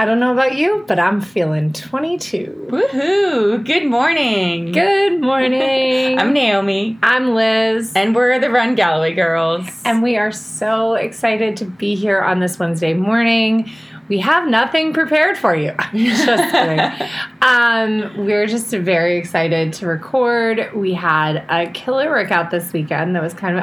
I don't know about you, but I'm feeling 22. Woohoo! Good morning. Good morning. I'm Naomi. I'm Liz. And we're the Run Galloway girls. And we are so excited to be here on this Wednesday morning. We have nothing prepared for you. just kidding. Um, we're just very excited to record. We had a killer workout this weekend that was kind of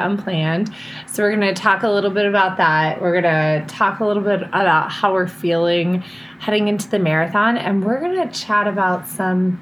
unplanned. So we're going to talk a little bit about that. We're going to talk a little bit about how we're feeling heading into the marathon. And we're going to chat about some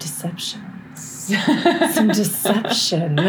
deceptions. some deception.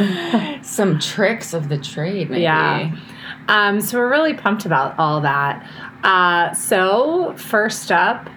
some tricks of the trade, maybe. Yeah. Um, so we're really pumped about all that. Uh, so first up,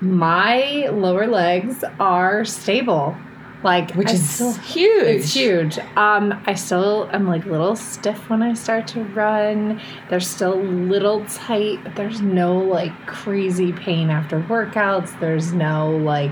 my lower legs are stable. Like which I is still, huge. It's huge. Um, I still am like a little stiff when I start to run. They're still a little tight, but there's no like crazy pain after workouts. There's no like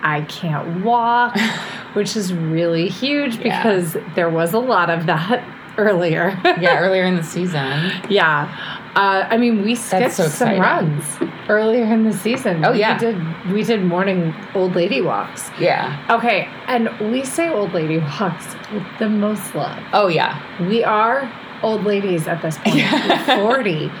I can't walk, which is really huge Yeah. because there was a lot of that earlier. yeah, earlier in the season. Yeah. Uh, I mean, we skipped so some runs earlier in the season. Oh, yeah. we did. We did morning old lady walks. Yeah. Okay, and we say old lady walks with the most love. Oh yeah. We are old ladies at this point. Yeah. Forty.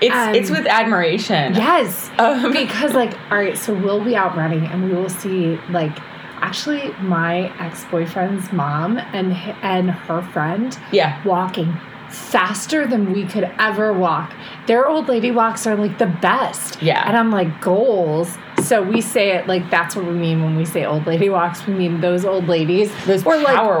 It's Um, it's with admiration. Yes, Um, because like, all right, so we'll be out running and we will see like. Actually, my ex boyfriend's mom and and her friend yeah. walking faster than we could ever walk. Their old lady walks are like the best. Yeah. And I'm like, goals. So we say it like that's what we mean when we say old lady walks. We mean those old ladies. Those or like, power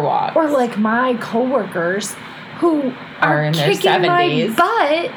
walks. Or like my coworkers who Are are, in their kicking my 70s. butt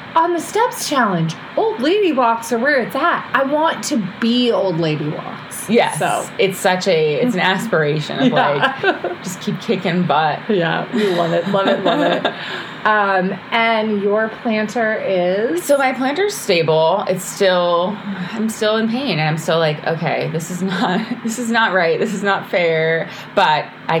on the steps challenge. Old lady walks are where it's at. I want to be old lady walks. Yes. So it's such a it's an aspiration of Yeah. like just keep kicking butt. yeah, we love it, love it, love it. Um, and your plantar is So my plantar's stable. It's still I'm still in pain and I'm still like, okay, this is not this is not right. This is not fair, but I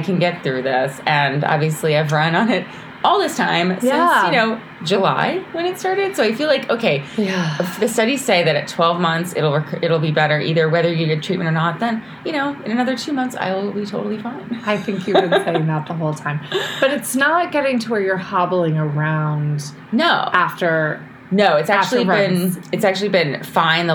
can get through this. And obviously I've run on it all this time since, you know, July when it started. So I feel like okay, yeah. the studies say that at 12 months it'll rec- it'll be better either whether you get treatment or not, then, you know, in another 2 months I will be totally fine. I think you've been saying that the whole time. But it's not getting to where you're hobbling around No. after. No, it's actually been runs. it's actually been fine the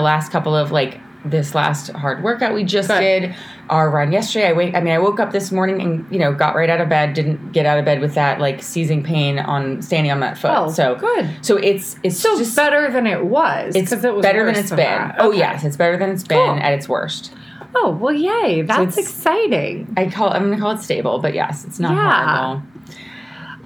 last couple of like this last hard workout we just Good. did our run yesterday. I wake I mean I woke up this morning and you know got right out of bed, didn't get out of bed with that like seizing pain on standing on that foot. Oh, so good. So it's it's So just better than it was. It's it was better than it's been. that. Oh Okay. yes, it's better than it's been Cool. at its worst. Oh well, yay! That's it's- exciting. I call I'm gonna call it stable, but yes, it's not Yeah. horrible.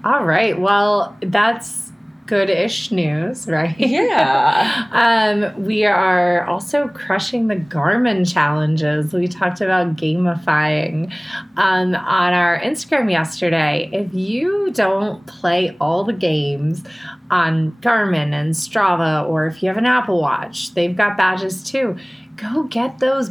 All right. Well, that's good-ish news, right? Yeah. um, we are also crushing the Garmin challenges. We talked about gamifying um, on our Instagram yesterday. If you don't play all the games on Garmin and Strava, or if you have an Apple Watch, they've got badges too. Go get those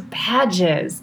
badges.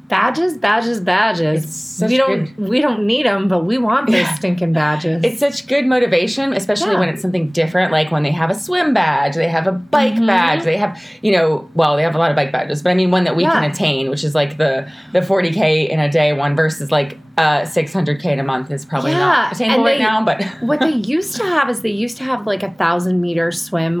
Badges, badges, badges. We don't we don't need them, but we want those stinking badges. It's such good motivation, especially Yeah. when it's something different, like when they have a swim badge, they have a bike Mhm. badge, they have, you know, well, they have a lot of bike badges, but I mean one that we can attain, which is like the the 40k in a day one versus like uh 600k in a month is probably Yeah, not attainable and right now, but what they used to have is they used to have like a thousand meter swim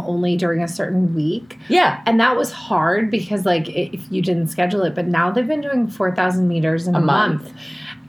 only during a certain week yeah, and that was hard because like if you didn't schedule it but now they've been doing 4000 meters in a, A month. month.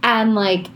and like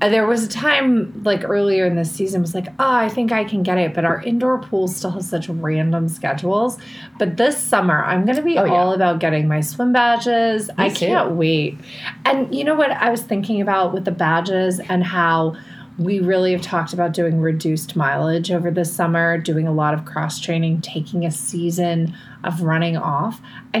Uh, there was a time like earlier in this season was like oh i think i can get it but our indoor pools still have such random schedules but this summer i'm going to be Oh, yeah. all about getting my swim badges i too. can't wait and you know what i was thinking about with the badges and how we really have talked about doing reduced mileage over the summer, doing a lot of cross training, taking a season of running off. I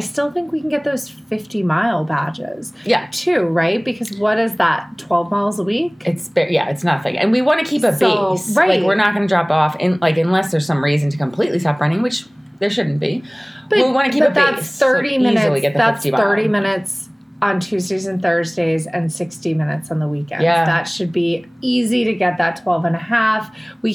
still think we can get those 50 mile badges yeah. too, right? Because what is that, 12 miles a week? It's yeah, it's nothing, and we want to keep a So, base. right. Like we're not going to drop off, in like unless there's some reason to completely stop running, which there shouldn't be. But we want to keep but a that's base. so 30 easily minutes. get the That's 50 mile. 30 minutes on Tuesdays and Thursdays and 60 minutes on the weekends. Yeah. That should be easy to get that 12 and a half. We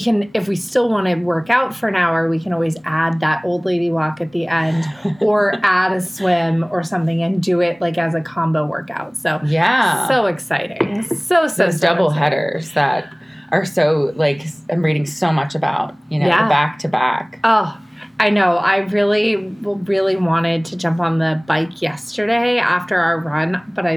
can, if we still want to work out for an hour, we can always add that old lady walk at the end or add a swim or something and do it like as a combo workout. So, Yeah. so exciting. So, so, those so double exciting. headers that are so like I'm reading so much about, you know, Yeah. back to back. Oh, I know. I really, really wanted to jump on the bike yesterday after our run, but I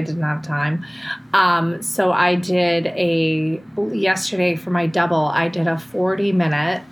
didn't have time. Um, so I did a yesterday for my double. I did a forty minute,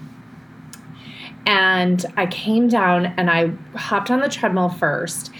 and I came down and I hopped on the treadmill first,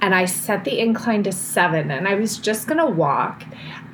and I set the incline to seven, and I was just gonna walk.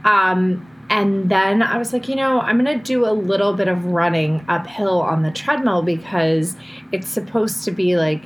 Um, and then I was like, you know, I'm going to do a little bit of running uphill on the treadmill because it's supposed to be like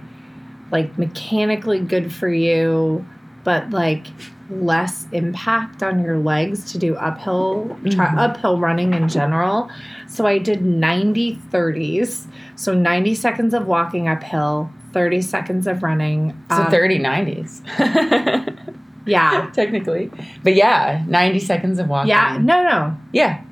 like mechanically good for you, but like less impact on your legs to do uphill Mhm. uphill running in general. So I did 90 30s. So 90 seconds of walking uphill, 30 seconds of running. So Um, 30 90s. Yeah. Technically. But yeah, 90 seconds of walking. Yeah. No, no. Yeah.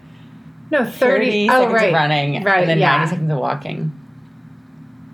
No, 30. 30 oh, seconds right. of running. Right, And then yeah. 90 seconds of walking.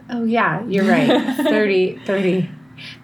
Oh yeah, you're right. 30 30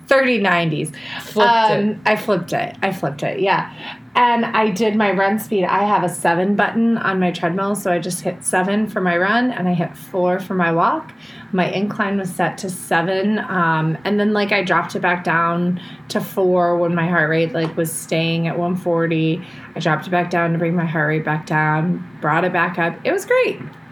30 90s. Flipped um, it. I flipped it. I flipped it. Yeah. And I did my run speed. I have a 7 button on my treadmill, so I just hit 7 for my run and I hit 4 for my walk. My incline was set to 7 um, and then like I dropped it back down to 4 when my heart rate like was staying at 140. I dropped it back down to bring my heart rate back down, brought it back up. It was great.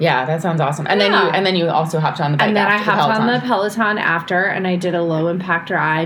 Yeah, that sounds awesome. And then you and then you also hopped on the bike. And then I hopped on the Peloton. Peloton after, and I did a low impact ride.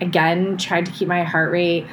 Again, tried to keep my heart rate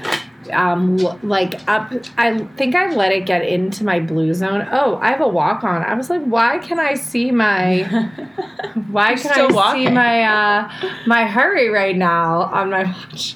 um like up. I think I let it get into my blue zone. Oh, I have a walk on. I was like, why can I see my? Why You're can I see my uh my heart rate right now on my watch?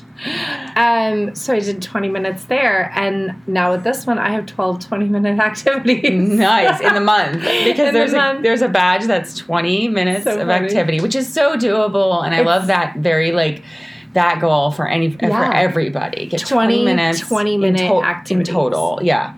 Um, so I did 20 minutes there, and now with this one, I have 12 20 minute activities. nice in the month because In the there's a, month. there's a badge that's 20 minutes So of funny. activity which is so doable and i It's- love that very like that goal for any for everybody get 20 20, minutes 20 in minute in activities. total yeah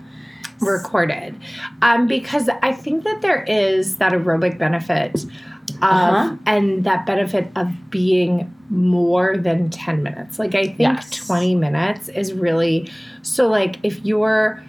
recorded um, because I think that there is that aerobic benefit of, Uh-huh. and that benefit of being more than 10 minutes. Like, I think Yes. 20 minutes is really so, like, if you're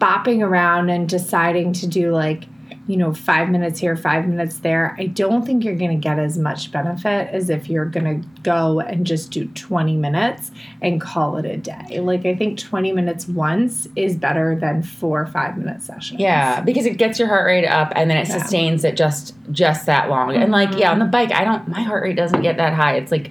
bopping around and deciding to do like you know five minutes here five minutes there i don't think you're going to get as much benefit as if you're going to go and just do 20 minutes and call it a day. Like i think 20 minutes once is better than four or five minute sessions. Yeah because it gets your heart rate up and then it Yeah. sustains it just just that long. And like yeah on the bike i don't my heart rate doesn't get that high. It's like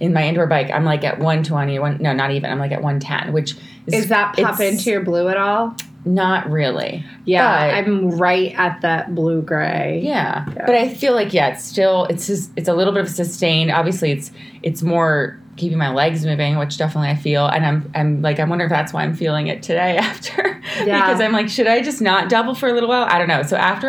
in my indoor bike i'm like at 120 one no not even i'm like at 110 which is, is that pop into your blue at all not really yeah But- i'm right at that blue gray Yeah. Yeah. but I feel like yeah, it's still it's just, it's a little bit of sustained. Obviously, it's it's more keeping my legs moving, which definitely I feel, and I'm I'm like I wonder if that's why I'm feeling it today after Yeah. because I'm like should I just not double for a little while? I don't know. So after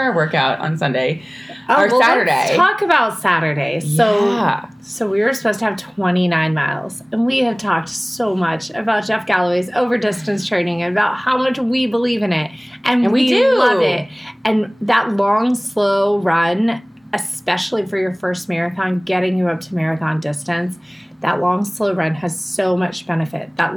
our workout on Sunday, Oh, or well, Saturday, talk about saturday so yeah, So we were supposed to have 29 miles, and we have talked so much about Jeff Galloway's over distance training and about how much we believe in it, and, And we we, do. love it. And that long, slow run, especially for your first marathon, getting you up to marathon distance, that long, slow run has so much benefit. That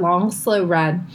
long, slow run.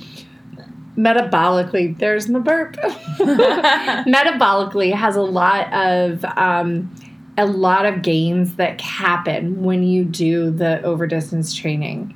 Metabolically, there's my burp. metabolically has a lot of um, a lot of gains that happen when you do the over distance training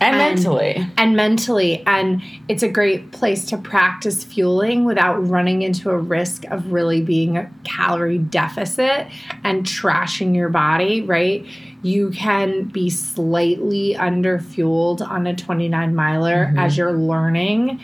and And- mentally, and mentally. And it's a great place to practice fueling without running into a risk of really being a calorie deficit and trashing your body right? You can be slightly under fueled on a 29 miler Mhm. as you're learning.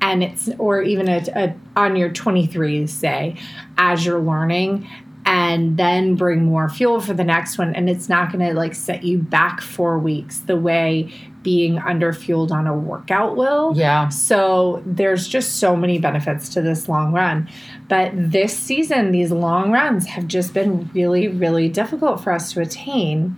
And it's or even a, a, on your 23 say as you're learning and then bring more fuel for the next one. And it's not going to like set you back four weeks the way being under fueled on a workout will yeah, so there's just so many benefits to this long run. But this season, these long runs have just been really, really difficult for us to attain.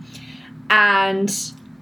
And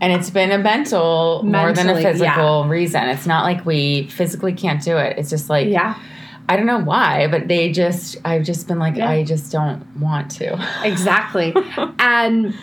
And it's been a mental more than a Mentally, physical reason. It's not like we physically can't do it. It's just like Yeah, I don't know why, but they just I've just been like Yeah. I just don't want to. exactly. and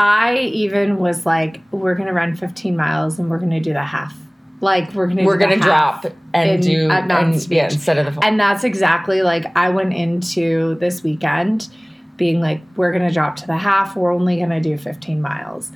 I even was like, we're gonna run 15 miles and we're gonna do the half. Like we're gonna We're do gonna drop and in- do at Mountain and, yeah, instead of the full. And that's exactly like I went into this weekend being like, we're going to drop to the half. We're only going to do 15 miles.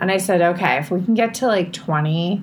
And I said, okay, if we can get to like 20,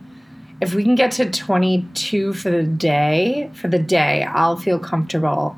if we can get to 22 for the day, for the day, I'll feel comfortable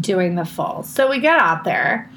doing the full. So we get out there.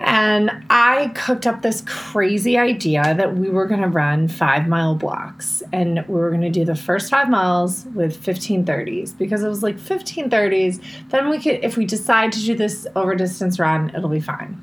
And I cooked up this crazy idea that we were going to run five mile blocks and we were going to do the first five miles with 1530s because it was like 1530s. Then we could, if we decide to do this over distance run, it'll be fine.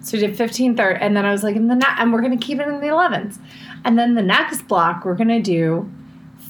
So we did 1530, and then I was like, in the and we're going to keep it in the 11s. And then the next block, we're going to do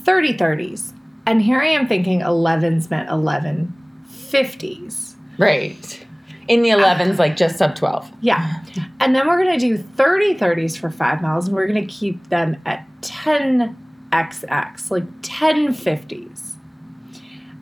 30 30s. And here I am thinking 11s meant 11 50s. right. In the 11s, like just sub 12. Yeah. And then we're going to do 30 30s for five miles, and we're going to keep them at 10XX, like 10 50s.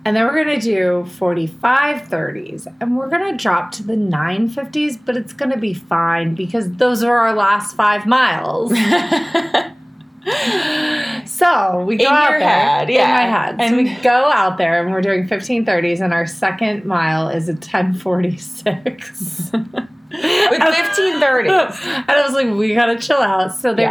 And then we're going to do 45 30s, and we're going to drop to the 950s, but it's going to be fine because those are our last five miles. So we go In out there head, in yeah. my head. So And- we go out there and we're doing 1530s, and our second mile is a 1046. With 1530s. and I was like, we gotta chill out. So they Yeah.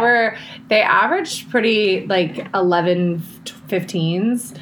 were they averaged pretty like 11 15s.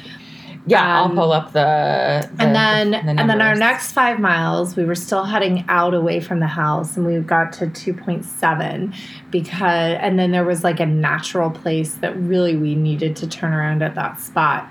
Yeah, Um, I'll pull up the, the and then the and then our next five miles we were still heading out away from the house and we got to 2.7 because and then there was like a natural place that really we needed to turn around at that spot.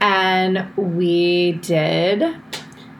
And we did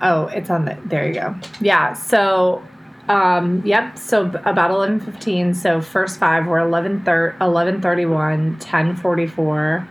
oh it's on the there you go. Yeah so um yep so about 11.15 so first five were 11 thir- 11.31 10.44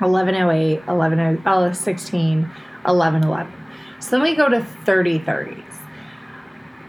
1108, 11, oh, 16, 1111. So then we go to 30 30s.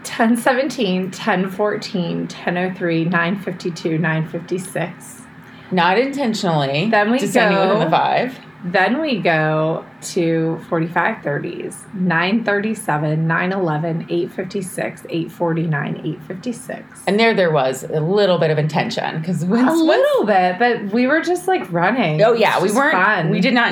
1017, 1014, 1003, 952, 956. Not intentionally. Then we descending go- within the five. Then we go to 45 30s, 937, 911, 856, 849, 856. And there, there was a little bit of intention because a little bit, but we were just like running. Oh yeah, we weren't. fun. We did not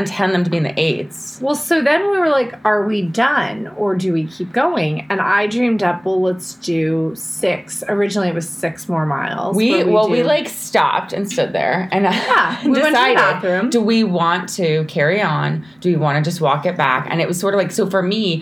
intend them to be in the eights. Well, so then we were like, are we done or do we keep going? And I dreamed up, well, let's do six. Originally, it was six more miles. We, but well, we like stopped and stood there and Yeah, we went to the decided: bathroom. do we want to carry on? Do we want to just walk it back? And it was sort of like so for me.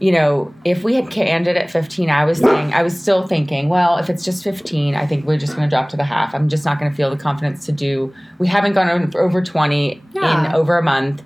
You know, if we had canned it at 15, I was saying, I was still thinking, well, if it's just 15, I think we're just going to drop to the half. I'm just not going to feel the confidence to do. We haven't gone over, over 20 Yeah. in over a month.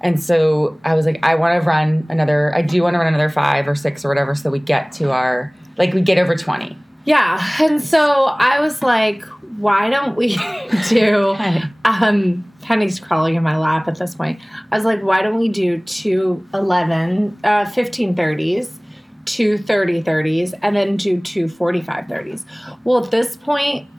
And so I was like, I want to run another, I do want to run another five or six or whatever so that we get to our, like, we get over 20. Yeah. And so I was like, why don't we do um Penny's crawling in my lap at this point. I was like, why don't we do two 11, uh, 15 30s, two 30 30s, and then do two 45 30s? Well, at this point,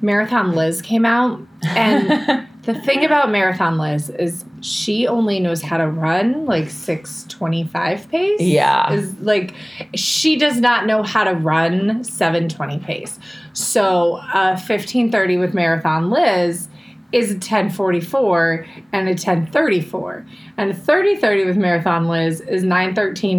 Marathon Liz came out. And the thing about Marathon Liz is she only knows how to run like 625 pace. Yeah. Is like, she does not know how to run 720 pace. So, uh, 1530 with Marathon Liz is a 1044 and a 1034. And a 3030 with Marathon Liz is 913,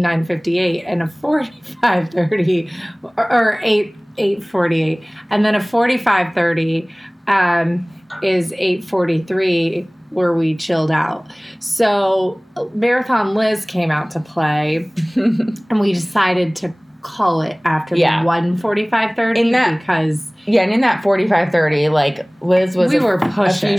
958, and a 4530 or, or 8 848. And then a 4530 um, is 843 where we chilled out. So Marathon Liz came out to play and we decided to call it after Yeah. the 14530 In because Yeah, and in that 45 30, like Liz was We a, were a few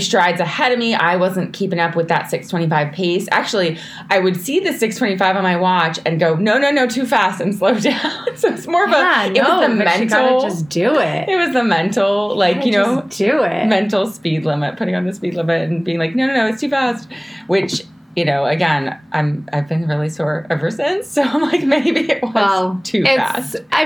strides ahead of me. I wasn't keeping up with that 625 pace. Actually, I would see the 625 on my watch and go, no, no, no, too fast and slow down. so it's more of a, it no, was the mental, just do it. it was the mental, like, you know, just do it. mental speed limit, putting on the speed limit and being like, no, no, no, it's too fast, which you know, again, I'm I've been really sore ever since. So I'm like, maybe it was Well, too it's, fast. I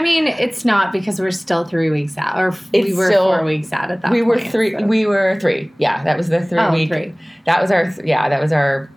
mean, it's not because we're still three weeks out, or f- we were still- four weeks out at that. Point. We were three. so- We were three. Yeah, that was the three Oh, week. three. That was our. Yeah, that was our.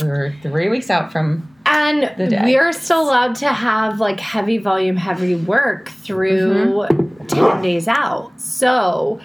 We were three weeks out from. And the day. we're still allowed to have like heavy volume, heavy work through Mm-hmm. 10 days out. So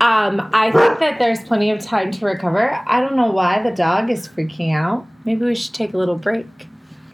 um, I think that there's plenty of time to recover. I don't know why the dog is freaking out. Maybe we should take a little break.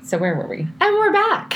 So where were we? And we're back.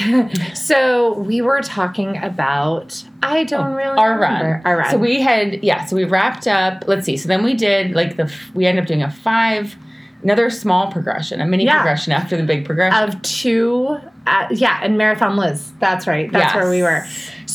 so we were talking about, I don't really Oh, Our remember. run. Our run. So we had yeah. So we wrapped up. Let's see. So then we did like the. We ended up doing a five. Another small progression, a mini Yeah. progression after the big progression. of two, uh, yeah, and Marathon Liz. That's right. That's where we were.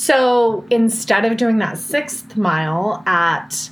So instead of doing that sixth mile at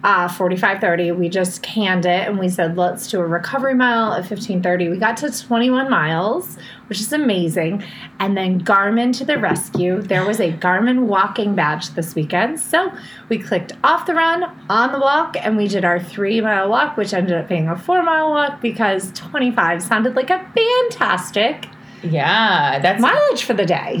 uh, 45.30, we just canned it and we said, let's do a recovery mile at 15.30. We got to 21 miles, which is amazing. And then Garmin to the rescue. There was a Garmin walking badge this weekend. So we clicked off the run, on the walk, and we did our three mile walk, which ended up being a four mile walk because 25 sounded like a fantastic Yeah, that's mileage for the day.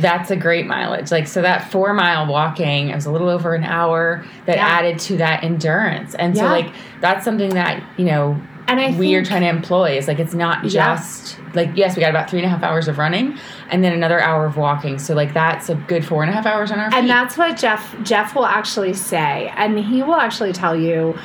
That's a great mileage. Like so that 4 mile walking, it was a little over an hour that Yeah. added to that endurance. And so like that's something that, you know, And I we are trying to employ is like it's not Yeah. just like yes, we got about three and a half hours of running and then another hour of walking. So like that's a good four and a half hours on our feet. And that's what Jeff Jeff will actually say, and he will actually tell you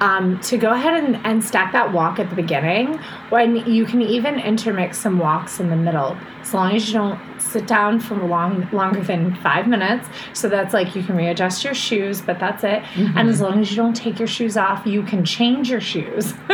um, to go ahead and, and stack that walk at the beginning. When you can even intermix some walks in the middle, as long as you don't sit down for long longer than five minutes. So that's like you can readjust your shoes, but that's it. And as long as you don't take your shoes off, you can change your shoes.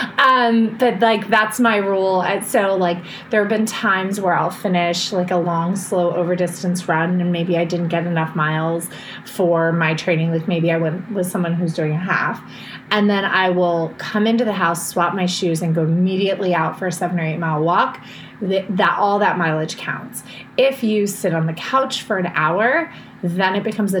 um, but like that's my rule. And so like there have been times where I'll finish like a long, slow over distance run, and maybe I didn't get enough miles for my training. Like maybe I went with someone who's doing a half, and then I will come into the house, swap my shoes, and go immediately out for a seven or eight mile walk. That, that all that mileage counts. If you sit on the couch for an hour, then it becomes a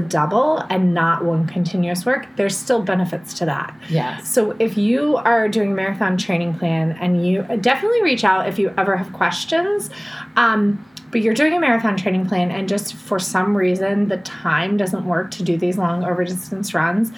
double and not one continuous work. There's still benefits to that. yes. So if you are doing a marathon training plan and you definitely reach out if you ever have questions. Um, but you're doing a marathon training plan and just for some reason the time doesn't work to do these long over distance runs.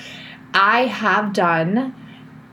I have done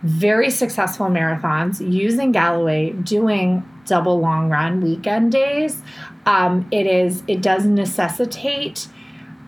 very successful marathons using Galloway doing double long run weekend days. Um, it is it does necessitate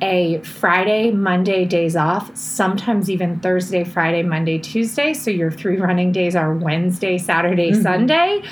a Friday, Monday days off, sometimes even Thursday, Friday, Monday, Tuesday. So your three running days are Wednesday, Saturday, Sunday.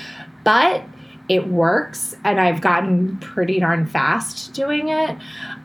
But it works, and I've gotten pretty darn fast doing it.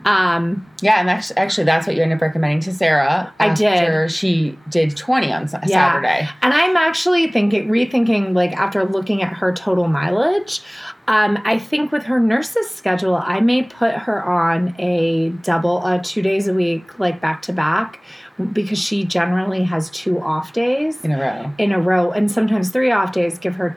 Um, Yeah, and actually, actually that's what you end up recommending to Sarah. I did. after She did 20 on Yeah. Saturday. And I'm actually thinking, rethinking, like after looking at her total mileage, um, I think with her nurse's schedule, I may put her on a double, uh, two days a week, like back to back, because she generally has two off days In a row. in a row, and sometimes three off days. Give her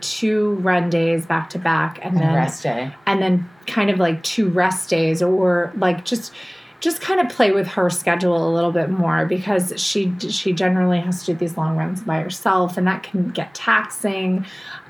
two run days back to back, and And a then rest day. and then kind of like two rest days or like just just kind of play with her schedule a little bit more because she she generally has to do these long runs by herself and that can get taxing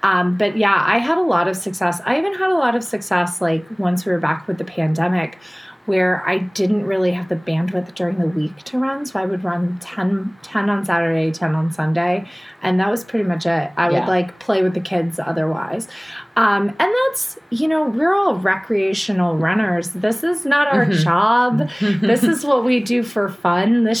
um, but yeah i had a lot of success i even had a lot of success like once we were back with the pandemic where I didn't really have the bandwidth during the week to run. So I would run 10, 10 on Saturday, 10 on Sunday. And that was pretty much it. I Yeah. would like play with the kids otherwise. Um, and that's, you know, we're all recreational runners. This is not our Mhm. job. this is what we do for fun. This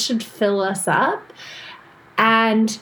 should fill us up. And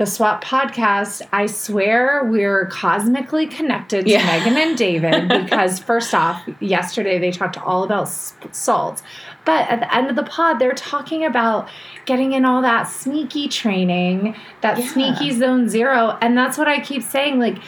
the Swap podcast, I swear we're cosmically connected to Yeah. Megan and David because, first off, yesterday they talked all about salt. But at the end of the pod, they're talking about getting in all that sneaky training, that Yeah. sneaky zone zero. And that's what I keep saying. Like,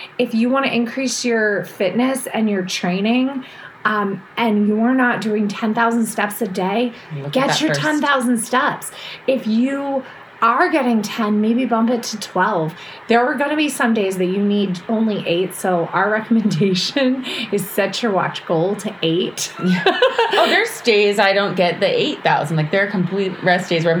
if you want to increase your fitness and your training, um, and you're not doing 10,000 steps a day, Look get your first. 10,000 steps. If you are getting 10, maybe bump it to 12. There are going to be some days that you need only eight. So, our recommendation is set your watch goal to eight. oh, there's days I don't get the 8,000. Like there are complete rest days where I'm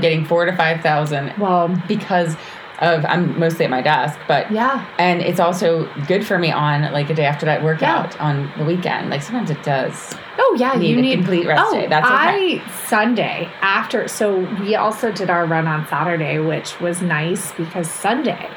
getting 4 to 5,000 Well, because of I'm mostly at my desk, but Yeah. and it's also good for me on like a day after that workout on the weekend. Like sometimes it does. Oh yeah, Need you a need complete rest oh, day. That's okay. I Sunday after. So we also did our run on Saturday, which was nice because Sunday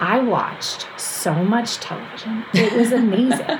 I watched so much television. It was amazing.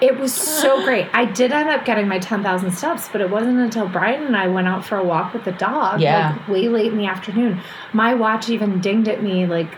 It was so great. I did end up getting my ten thousand steps, but it wasn't until Brian and I went out for a walk with the dog, Yeah. like way late in the afternoon. My watch even dinged at me like.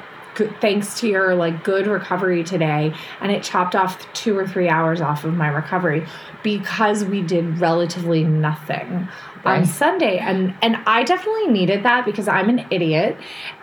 Thanks to your like good recovery today, and it chopped off two or three hours off of my recovery because we did relatively nothing on Sunday and and I definitely needed that because I'm an idiot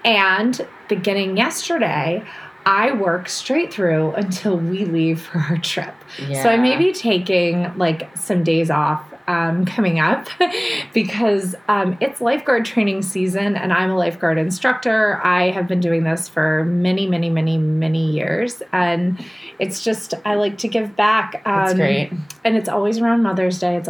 and beginning yesterday I work straight through until we leave for our trip. So I may be taking like some days off um, coming up because um, it's lifeguard training season and I'm a lifeguard instructor. I have been doing this for many, many, many, many years. And it's just, I like to give back. Um, That's great. And it's always around Mother's Day, it's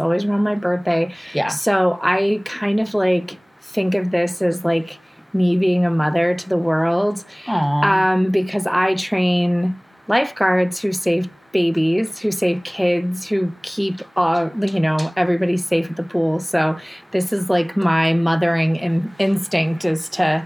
always around my birthday. Yeah. So I kind of like think of this as like me being a mother to the world um, because I train lifeguards who save babies, who save kids, who keep uh, you know everybody safe at the pool. So this is like my mothering in- instinct is to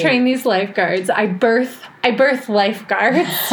train these lifeguards. I birth I birth lifeguards.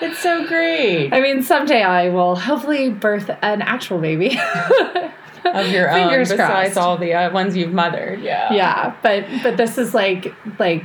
it's so great. I mean, someday I will hopefully birth an actual baby. Of your own, Fingers besides crossed. all the uh, ones you've mothered. Yeah. yeah but but this is like like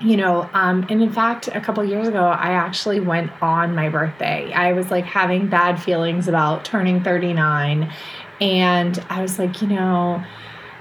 you know um and in fact a couple years ago i actually went on my birthday i was like having bad feelings about turning 39 and i was like you know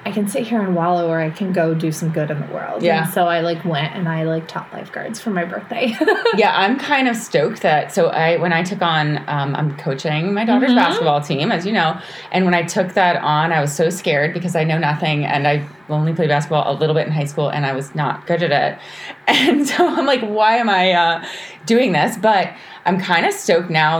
i can sit here and wallow or i can go do some good in the world Yeah. and so i like went and i like taught lifeguards for my birthday yeah, I'm kind of stoked that. So I, when I took on, um, I'm coaching my daughter's Mhm. basketball team, as you know, and when I took that on, I was so scared because I know nothing, and I only played basketball a little bit in high school, and I was not good at it, and so I'm like, why am I uh, doing this? But I'm kind of stoked now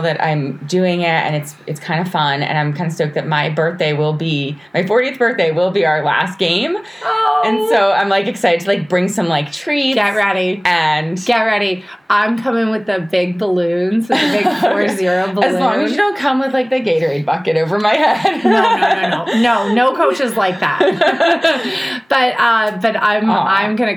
that I'm doing it, and it's it's kind of fun, and I'm kind of stoked that my birthday will be my 40th birthday will be our last game, oh and so I'm like excited to like bring some like treats, get ready and get ready i'm coming with the big balloons the big four zero balloon As long as you don't come with like the Gatorade bucket over my head. no, no, no, no, no, no coaches like that. but uh, but I'm Aw. I'm gonna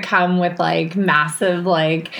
come with like massive like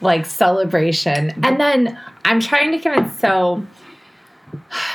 like celebration, and then I'm trying to convince so.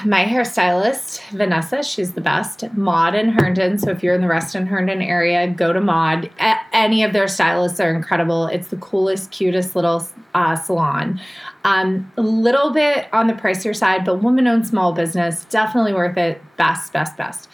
My hairstylist, Vanessa, she's the best. Maud and Herndon. So if you're in the Reston Herndon area, go to Maud. A- any of their stylists are incredible. It's the coolest, cutest little uh, salon. Um, a little bit on the pricier side, but woman owned small business, definitely worth it. Best, best, best.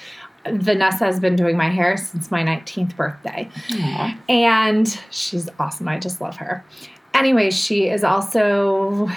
Vanessa has been doing my hair since my 19th birthday Aw. and she's awesome. I just love her. Anyway, she is also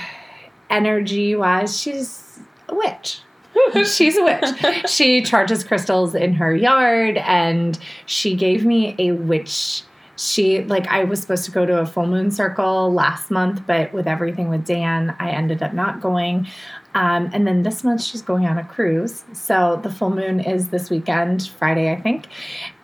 energy wise, she's a witch. she's a witch. she charges crystals in her yard, and she gave me a witch. She like I was supposed to go to a full moon circle last month, but with everything with Dan, I ended up not going. Um, and then this month she's going on a cruise. So the full moon is this weekend, Friday, I think.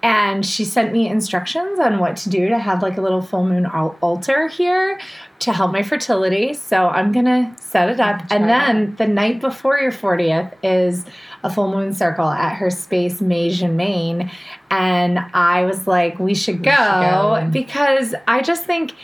And she sent me instructions on what to do to have like a little full moon al- altar here to help my fertility. So I'm gonna set it up. And then the night before your 40th is a full moon circle at her space, in Maine. And I was like, we should go, should go. because I just think,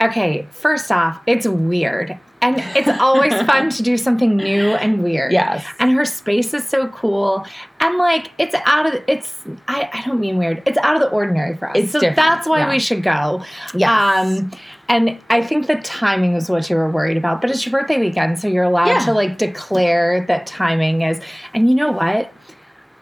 okay, first off, it's weird. And it's always fun to do something new and weird. Yes. And her space is so cool. And like it's out of it's I, I don't mean weird. It's out of the ordinary for us. It's so different, that's why yeah. we should go. Yes. Um and I think the timing is what you were worried about. But it's your birthday weekend, so you're allowed Yeah. to like declare that timing is and you know what?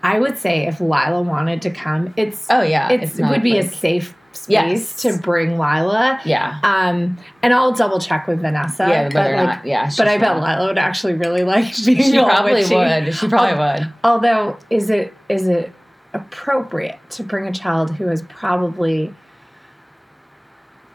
I would say if Lila wanted to come, it's oh yeah. it's, it would be a like- safe space Yes. to bring Lila. yeah. Um, and I'll double check with Vanessa. Yeah, but like, not. Yeah. but I bet. Lila would actually really like being She probably witchy. would. She probably would. Although, is it is it appropriate to bring a child who has probably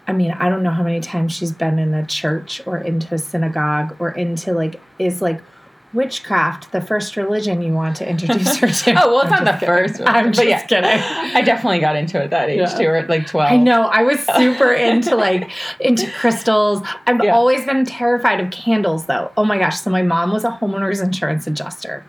I mean, I don't know how many times she's been in a church or into a synagogue or into like is like witchcraft the first religion you want to introduce her to? Oh well, it's I'm not the kidding. first one. I'm just yeah, kidding. I definitely got into it at that age Yeah. too, or at like twelve. I know. I was super into like into crystals. I've Yeah. always been terrified of candles though. Oh my gosh. So my mom was a homeowner's insurance adjuster.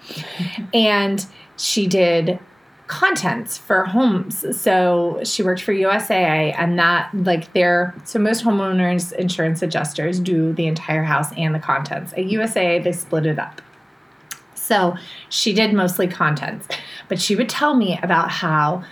and she did contents for homes. So she worked for USAA and that like their so most homeowners insurance adjusters do the entire house and the contents. At USAA they split it up. So she did mostly contents, but she would tell me about how,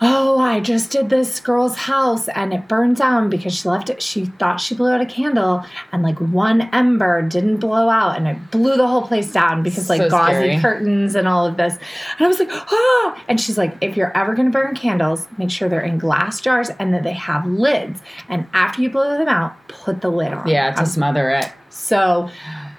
oh, I just did this girl's house and it burned down because she left it. She thought she blew out a candle and like one ember didn't blow out and it blew the whole place down because like So gauzy scary. curtains and all of this. And I was like, ah. And she's like, if you're ever going to burn candles, make sure they're in glass jars and that they have lids. And after you blow them out, put the lid on. Yeah, to smother it. so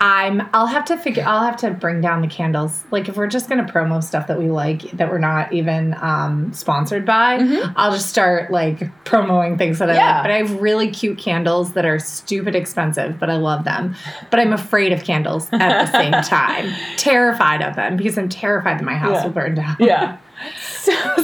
I'm I'll have to figure I'll have to bring down the candles. Like if we're just gonna promo stuff that we like that we're not even um sponsored by, I'll just start like promoting things that I Yeah. like. But I have really cute candles that are stupid expensive, but I love them. But I'm afraid of candles at the same time. terrified of them because I'm terrified that my house Yeah. will burn down. Yeah.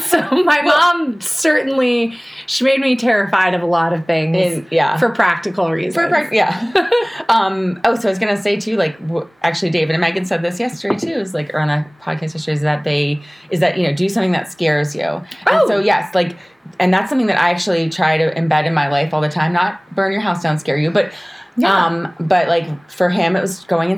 So my mom certainly she made me terrified of a lot of things In- yeah. for practical reasons. For prac- yeah. um, oh, so I was gonna say too, like w- actually, David and Megan said this yesterday too. Is like or on a podcast yesterday is that they is that you know do something that scares you. Oh. And so yes, like, and that's something that I actually try to embed in my life all the time. Not burn your house down, scare you, but. Yeah. Um, but like for him, it was going and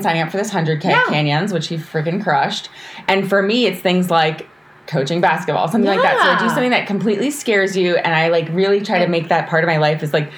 signing up for this hundred k Yeah. canyons, which he freaking crushed. And for me, it's things like coaching basketball, something like that. So I do something that completely scares you, and I like really try to make that part of my life. Is like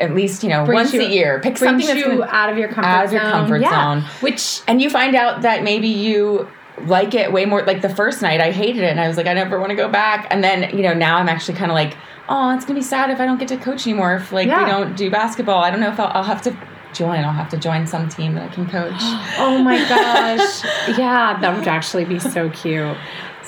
at least you know once you- a year, pick something that's you out of your comfort out of zone. your comfort yeah. zone. Which and you find out that maybe you like it way more. Like the first night, I hated it, and I was like, I never want to go back. And then you know now I'm actually kind of like, oh, it's gonna be sad if I don't get to coach anymore. If like Yeah. we don't do basketball, I don't know if I'll, I'll have to join. I'll have to join some team that I can coach. oh my gosh, yeah, that would actually be so cute.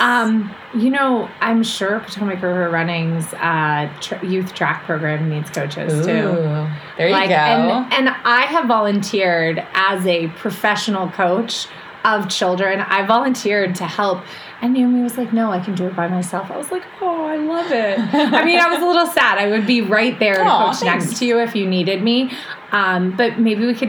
Um, you know, I'm sure Potomac River Running's uh, tr- youth track program needs coaches too. Ooh, there you Like, go. and and I have volunteered as a professional coach of children. I volunteered to help. And Naomi was like, "No, I can do it by myself." I was like, "Oh, I love it." I mean, I was a little sad. I would be right there to coach next to you if you needed me. Um, but maybe we could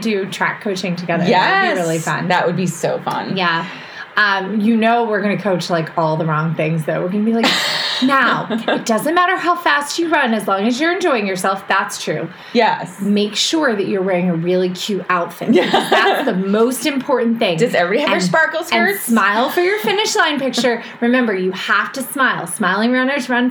do track coaching together. yes, That'd be really fun. That would be so fun. Yeah. Um, you know we're gonna coach like all the wrong things though. We're gonna be like, now it doesn't matter how fast you run as long as you're enjoying yourself. That's true. Yes. Make sure that you're wearing a really cute outfit. That's the most important thing. Does every have And- sparkle and smile for your finish line picture. Remember, you have to smile. Smiling runners run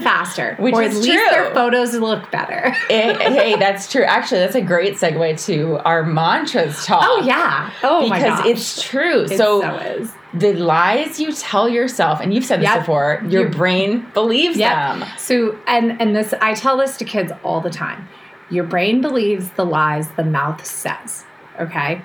faster, Which or is at least their photos look better. Eh, hey, that's true. Actually, that's a great segue to our mantras talk. Oh yeah. Oh my because gosh. it's true. It so, so is. The lies you tell yourself, and you've said this Yep. before, your You- brain believes them. So and and this I tell this to kids all the time. Your brain believes the lies the mouth says. Okay?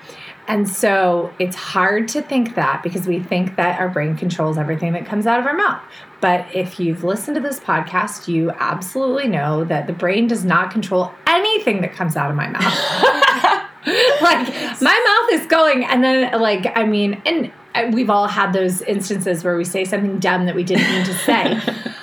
And so it's hard to think that because we think that our brain controls everything that comes out of our mouth. But if you've listened to this podcast, you absolutely know that the brain does not control anything that comes out of my mouth. like my mouth is going and then like i mean and uh, we've all had those instances where we say something dumb that we didn't mean to say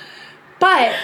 but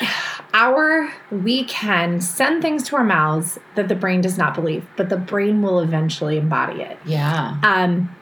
our we can send things to our mouths that the brain does not believe but the brain will eventually embody it Yeah. um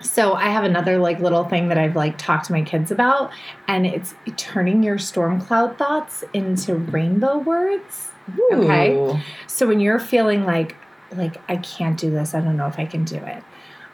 so i have another like little thing that i've like talked to my kids about and it's turning your storm cloud thoughts into rainbow words Okay. So when you're feeling like like I can't do this, I don't know if I can do it.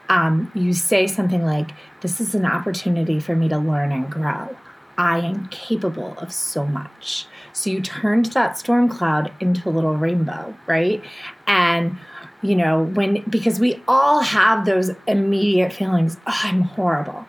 Um, you say something like, "This is an opportunity for me to learn and grow. I am capable of so much." So you turned that storm cloud into a little rainbow, right? And you know when because we all have those immediate feelings. Oh, I'm horrible.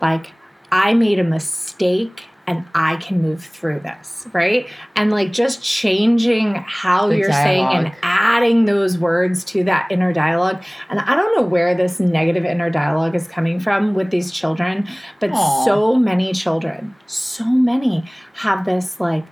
Like I made a mistake and I can move through this, right? And like just changing how The you're saying and adding those words to that inner dialogue. And I don't know where this negative inner dialogue is coming from with these children, but Aw. so many children, so many have this like,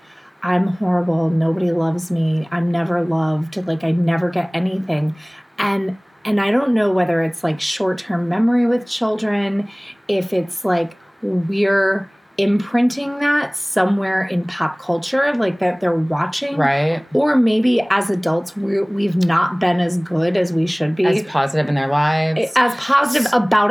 I'm horrible, nobody loves me, I'm never loved, like I never get anything. And And I don't know whether it's like short term memory with children, if it's like we're imprinting that somewhere in pop culture, like that they're watching. Right. Or maybe as adults, we we've not been as good as we should be. As positive in their lives. as positive about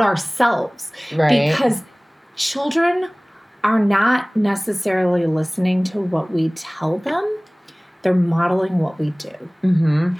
ourselves. Right. Because children are not necessarily listening to what we tell them, they're modeling what we do. hmm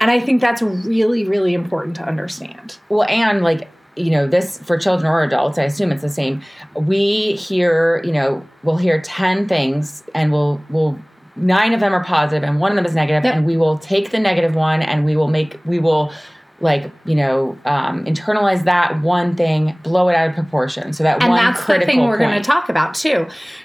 And I think that's really, really important to understand. Well, and like, you know, this for children or adults, I assume it's the same. We hear, you know, we'll hear 10 things and we'll, we'll, nine of them are positive and one of them is negative, Yep. and we will take the negative one and we will make, we will like, you know, um, internalize that one thing, blow it out of proportion. So that And one that's the thing we're going to talk about too.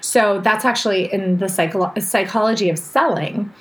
So that's actually in the psycho- psychology of selling.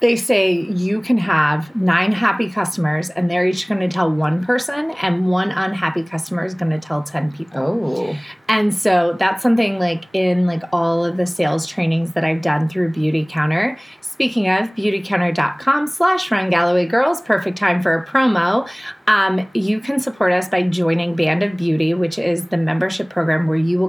They say you can have nine happy customers, and they're each going to tell one person, and one unhappy customer is going to tell 10 people. Oh, And so that's something like in like all of the sales trainings that I've done through Beautycounter. Speaking of beautycounter.com slash run Galloway girls, perfect time for a promo. Um, you can support us by joining Band of Beauty, which is the membership program where you will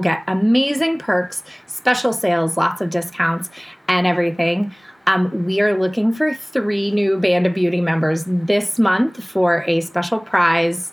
get amazing perks, special sales, lots of discounts, and everything. Um, we are looking for three new Band of Beauty members this month for a special prize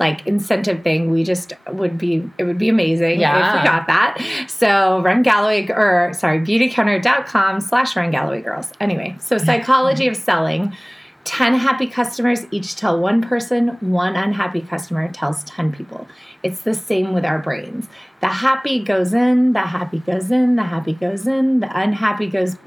like incentive thing. We just would be it would be amazing Yeah. if we got that. So run galloway or sorry beautycounter.com slash run galloway girls. Anyway so psychology of selling. 10 happy customers each tell one person. One unhappy customer tells 10 people. It's the same with our brains. The happy goes in the happy goes in the happy goes in the unhappy goes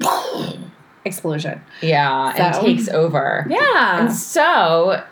explosion yeah, and takes over. yeah And so,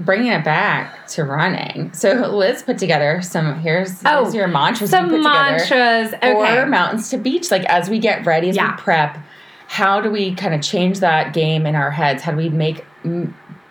bringing it back to running. So, Liz put together some. Here's, Oh, here's your mantras. some put mantras okay For mountains to beach, like as we get ready, as Yeah. we prep, how do we kind of change that game in our heads? How do we make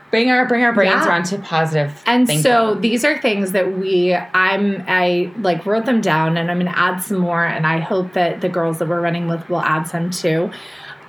bring our bring our brains Yeah. around to positive? And thinking? so these are things that we I'm I like wrote them down and I'm going to add some more and I hope that the girls that we're running with will add some too.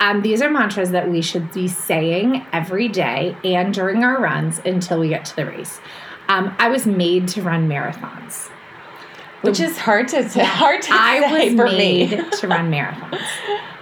Um, these are mantras that we should be saying every day and during our runs until we get to the race. Um, I was made to run marathons. which is hard to say, hard to I say was for made me. to run marathons.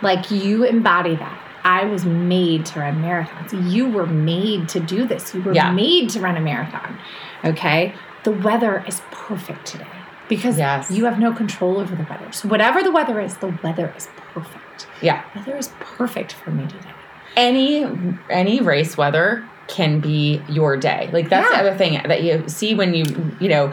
Like you embody that. I was made to run marathons. You were made to do this. You were Yeah. made to run a marathon. Okay? The weather is perfect today because Yes. you have no control over the weather. So whatever the weather is, the weather is perfect. Yeah, Weather is perfect for me today. any any race weather can be your day. Like that's Yeah. the other thing that you see when you you know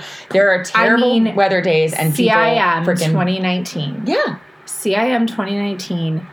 there are terrible mean, weather days and people CIM freaking 2019. yeah CIM 2019,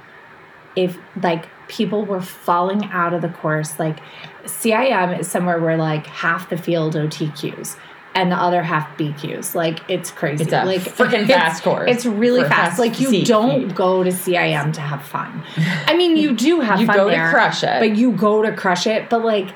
if like people were falling out of the course, like CIM is somewhere where like half the field OTQs and the other half BQs. Like it's crazy. It's a like freaking fast course It's really fast. fast Like you don't go to CIM to have fun. I mean, you do have fun. you fun go there, to crush it. but you go to crush it. But like,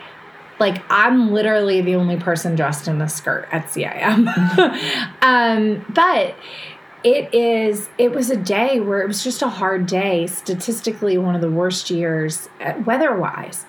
like I'm literally the only person dressed in a skirt at CIM. um, but it is. It was a day where it was just a hard day. Statistically, one of the worst years uh, weather-wise,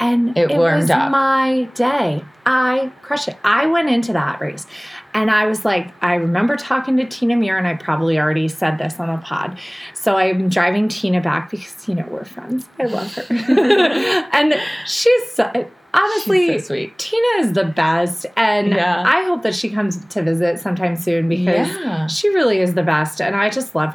and It warmed was up. my day. I crushed it. I went into that race. And I was like, I remember talking to Tina Muir, and I probably already said this on a pod. So I'm driving Tina back because, you know, we're friends. I love her. and she's so, honestly, She's so sweet. Tina is the best. And Yeah. I hope that she comes to visit sometime soon because Yeah. she really is the best. And I just love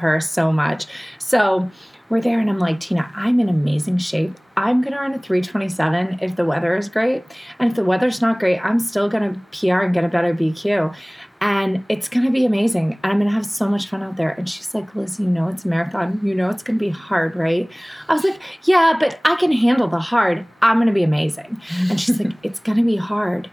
her so much. So we're there, and I'm like, Tina, I'm in amazing shape. I'm going to run a 327 if the weather is great. And if the weather's not great, I'm still going to PR and get a better BQ. And it's going to be amazing. And I'm going to have so much fun out there. And she's like, Liz, you know it's a marathon. You know it's going to be hard, right? I was like, yeah, but I can handle the hard. I'm going to be amazing. And she's like, it's going to be hard.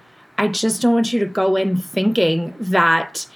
I just don't want you to go in thinking that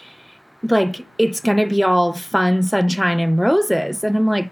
like it's gonna be all fun sunshine and roses and i'm like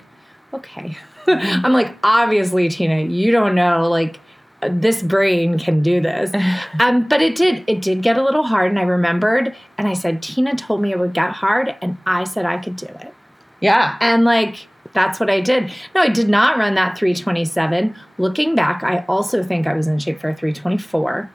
okay i'm like obviously tina you don't know like this brain can do this um, but it did it did get a little hard and i remembered and i said tina told me it would get hard and i said i could do it yeah. and like that's what I did. No, I did not run that 327. Looking back, I also think I was in shape for a 324.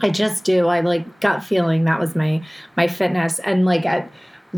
I just do. I like gut feeling that was my my fitness and like at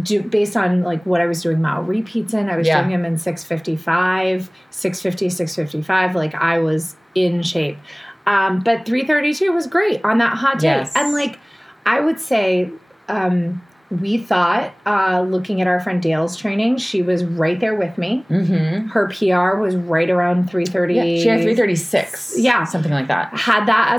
do, based on like what I was doing mile repeats in, I was Yeah. doing them in 655, 650, 655. Like I was in shape. Um, but 332 was great on that hot day. Yes. And like I would say, um, we thought, uh, looking at our friend Dale's training, she was right there with me. Mm-hmm. Her PR was right around 330. Yeah, she had 336. Yeah. Something like that. had that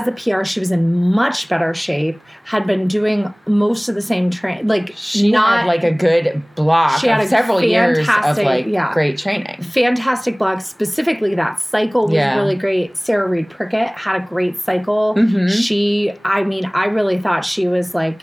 as a PR. She was in much better shape. Had been doing most of the same train, like She not had like a good block She had several years of like yeah. great training. fantastic block. Specifically, that cycle was Yeah. really great. Sarah Reed Prickett had a great cycle. Mhm. She, I mean, I really thought she was like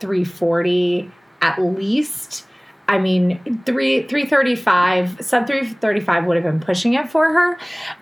340 at least. I mean, three three thirty five, sub three thirty five would have been pushing it for her,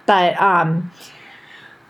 but um,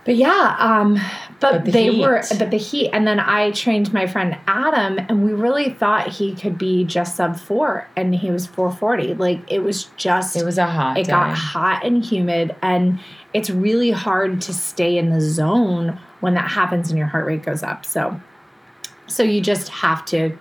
but yeah, um, but, But the they were, but the heat, and then I trained my friend Adam, and we really thought he could be just sub four, and he was four forty. Like it was just It was a hot it day. got hot and humid and it's really hard to stay in the zone when that happens and your heart rate goes up so so you just have to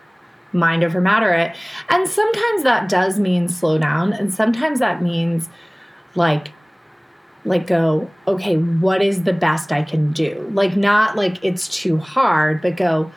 mind over matter it. And sometimes that does mean slow down and sometimes that means like like go okay what is the best i can do? Like not like it's too hard but go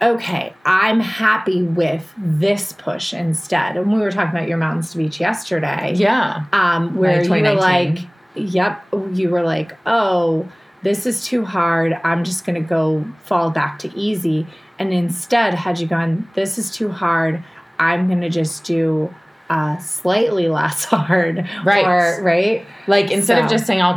okay i'm happy with this push instead. And we were talking about your mountains to beach yesterday. Yeah. um, where you were like, yep, you were like, oh, this is too hard. I'm just going to go fall back to easy. And instead, had you gone, this is too hard, I'm going to just do uh, slightly less hard. Right. Or, right? Like instead of just saying I'll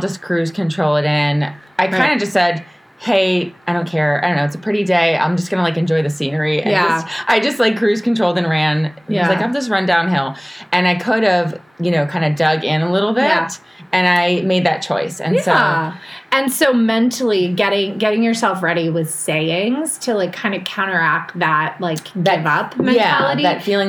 just cruise control it in, I kind Right. of just said, "Hey, I don't care. I don't know. It's a pretty day. I'm just gonna like enjoy the scenery." And Yeah. just- I just like cruise controlled and ran. Yeah. Yeah. like I've just run downhill, and I could have, you know, kind of dug in a little bit, Yeah. and I made that choice. And Yeah. and so mentally getting getting yourself ready with sayings to like kind of counteract that like give up so mentality. yeah, that feeling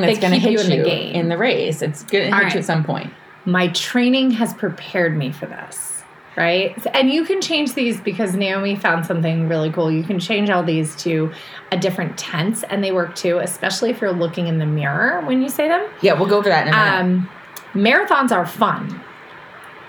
that's that gonna hit you in the game. in the race. It's gonna hit All you at some point. my training has prepared me for this right and you can change these because naomi found something really cool you can change all these to a different tense and they work too especially if you're looking in the mirror when you say them Yeah, we'll go over that in a minute. um, marathons are fun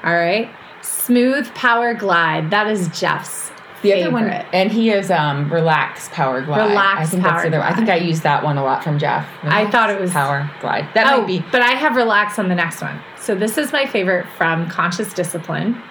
all right smooth power glide that is jeff's The other one, favorite. and he is um, relax power glide. Relax I think Power that's the other. I think I Glide. used that one a lot from Jeff. I thought it was- power glide. That oh, might be. but I have relax on the next one. So this is my favorite from Conscious Discipline.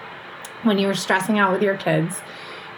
When you were stressing out with your kids,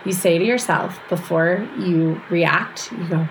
you say to yourself before you react, you go,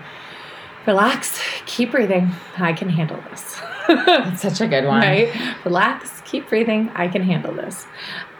relax, keep breathing. I can handle this. That's such a good one. right? Relax, keep breathing. I can handle this.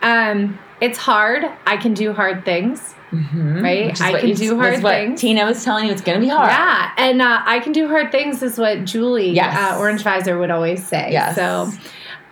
Um, it's hard. I can do hard things. Mhm. Right? I can you- do hard things. Tina was telling you it's going to be hard. Yeah, and uh, I can do hard things is what Julie, Yes. uh, Orange Visor, would always say. Yes. So,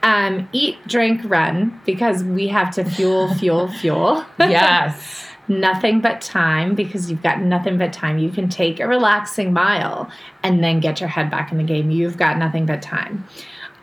um, eat, drink, run because we have to fuel, fuel, fuel. yes. nothing but time because you've got nothing but time. You can take a relaxing mile and then get your head back in the game. You've got nothing but time.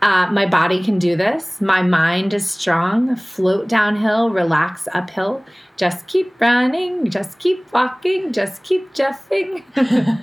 Uh, my body can do this. My mind is strong. Float downhill, relax uphill. Just keep running. Just keep walking. Just keep jeffing.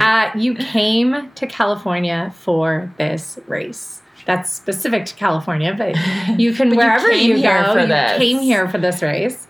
Uh, you came to California for this race. That's specific to California, but you can But you wherever came you, here go. you this. came here for this race.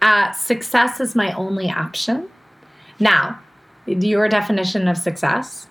Uh, success is my only option. Now, your definition of success.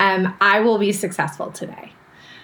Um, I will be successful today.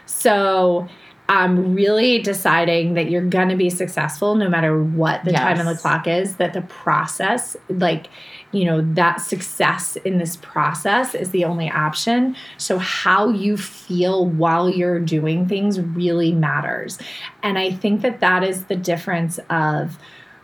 So I'm really deciding that you're going to be successful no matter what the time on the clock is, that the process, like, you know, that success in this process is the only option. So, how you feel while you're doing things really matters. And I think that that is the difference of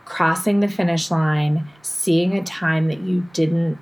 crossing the finish line, seeing a time that you didn't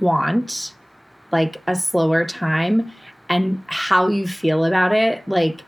want, like a slower time, and how you feel about it. Like,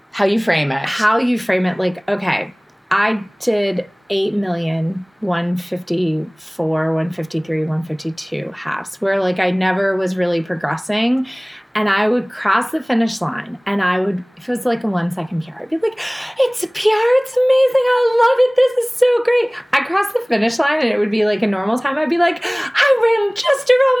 How you frame it. how you frame it like okay i did 8 million 154 153 152 halves where like i never was really progressing and I would cross the finish line and I would, if it was like a one second PR, I'd be like, it's a PR, it's amazing, I love it, this is so great. I crossed the finish line and it would be like a normal time. I'd be like, I ran just around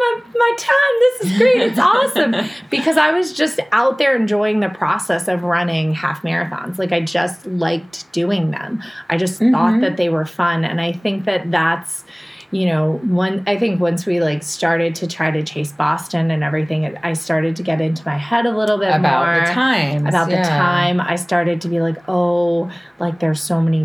my, my time, this is great, it's awesome. because I was just out there enjoying the process of running half marathons. Like I just liked doing them. I just mm-hmm. thought that they were fun. And I think that that's, you know, one I think once we like started to try to chase Boston and everything, it, I started to get into my head a little bit about more the time. About yeah. the time, I started to be like, oh, like there's so many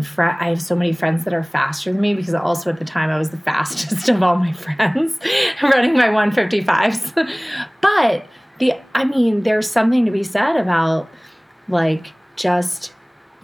friends. I have so many friends that are faster than me because also at the time I was the fastest of all my friends running my 155s. but the, I mean, there's something to be said about like just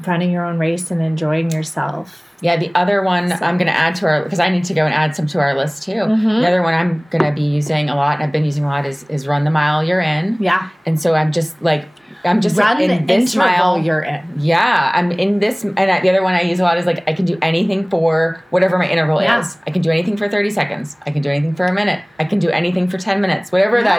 running your own race and enjoying yourself yeah, the other one so. I'm going to add to our because I need to go and add some to our list too. Mm-hmm. The other one I'm going to be using a lot and I've been using a lot is is run the mile you're in. Yeah, and so I'm just like I'm just run in the this mile you're in. Yeah, I'm in this, and I, the other one I use a lot is like I can do anything for whatever my interval yeah. is. I can do anything for 30 seconds. I can do anything for a minute. I can do anything for 10 minutes. Whatever yeah.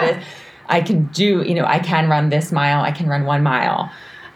that is, I can do. You know, I can run this mile. I can run one mile.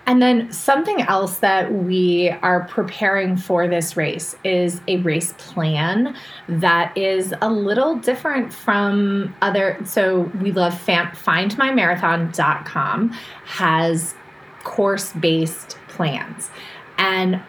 And then something else that we are preparing for this race is a race plan that is a little different from other. So we love findmymarathon.com has course based plans. And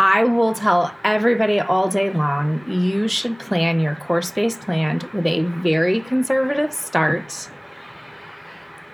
I will tell everybody all day long you should plan your course based plan with a very conservative start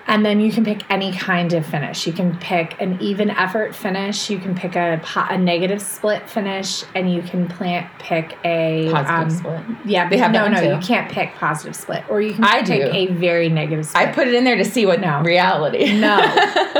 and then you can pick any kind of finish. You can pick an even effort finish. You can pick a, a negative split finish, and you can plant pick a positive um, split. Yeah, they have no, no. Too. You can't pick positive split, or you can I pick do. a very negative split. I put it in there to see what no reality. no,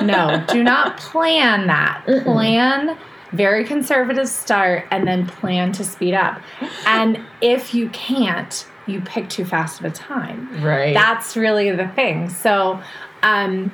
no. Do not plan that. Mm-mm. Plan very conservative start, and then plan to speed up. And if you can't, you pick too fast of a time. Right. That's really the thing. So um,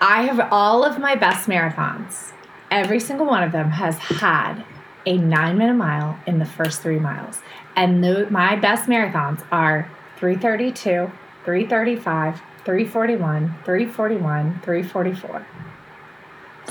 I have all of my best marathons. Every single one of them has had a nine minute mile in the first three miles. And the, my best marathons are 332, 335, 341, 341, 344.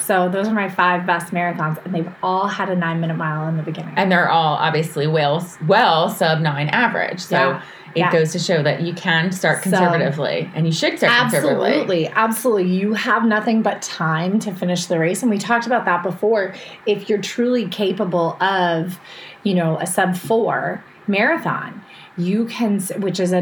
So those are my five best marathons, and they've all had a nine minute mile in the beginning. And they're all obviously well, well sub nine average. So yeah it yeah. goes to show that you can start conservatively so, and you should start conservatively. absolutely, conservatively. Absolutely. You have nothing but time to finish the race. And we talked about that before. If you're truly capable of, you know, a sub four marathon, you can, which is a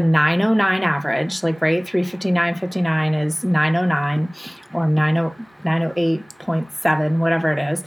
909 average, like right, 359.59 is 909 or 908.7, whatever it is.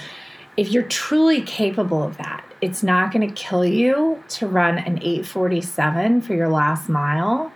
If you're truly capable of that, it's not going to kill you to run an 847 for your last mile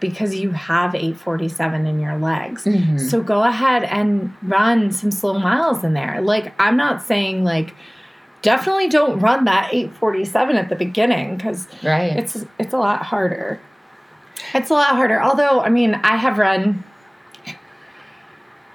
because you have 847 in your legs. Mm-hmm. So go ahead and run some slow miles in there. Like I'm not saying like definitely don't run that 847 at the beginning cuz right. it's it's a lot harder. It's a lot harder. Although I mean, I have run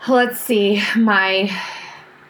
let's see, my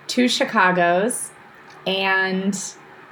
two Chicago's and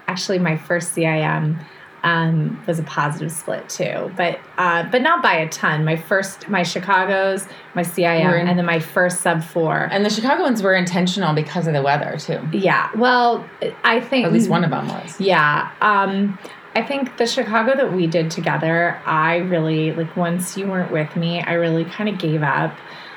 actually my first CIM um, was a positive split too, but uh, but not by a ton. My first, my Chicago's, my CIM, in, and then my first sub four. And the Chicago ones were intentional because of the weather too. Yeah, well, I think at least one of them was. Yeah, um, I think the Chicago that we did together, I really like. Once you weren't with me, I really kind of gave up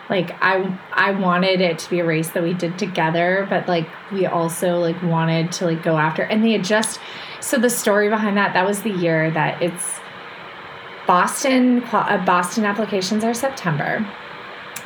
like I I wanted it to be a race that we did together, but like we also like wanted to like go after and they had just so the story behind that that was the year that it's Boston uh, Boston applications are September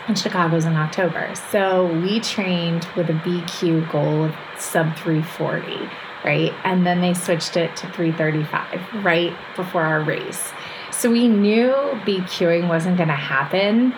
and Chicago's in October. So we trained with a BQ goal of sub 340, right? And then they switched it to 335 right before our race. So we knew BQing wasn't going to happen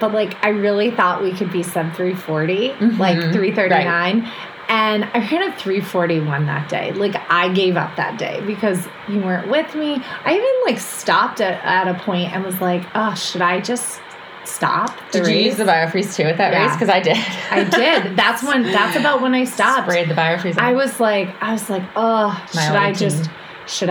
but like I really thought we could be sub 340, mm-hmm. like 339. Right. And I ran a 341 that day. Like I gave up that day because you weren't with me. I even like stopped at, at a point and was like, oh, should I just stop did race? you use the biofreeze too at that yeah. race because i did i did that's when that's about when i stopped sprayed the biofreeze i was like i was like oh My should i just should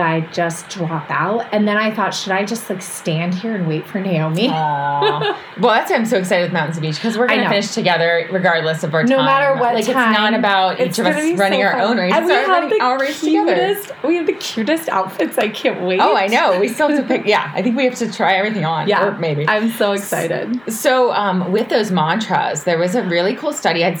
I just drop out? And then I thought, should I just like stand here and wait for Naomi? Well, that's why I'm so excited with Mountains to Beach because we're gonna finish together regardless of our no time. No matter what like time. it's not about each of us running so our fun. own race. And we have running the our race together. cutest, we have the cutest outfits. I can't wait. Oh, I know. We still have to pick. Yeah, I think we have to try everything on. Yeah, or maybe. I'm so excited. So, um, with those mantras, there was a really cool study I'd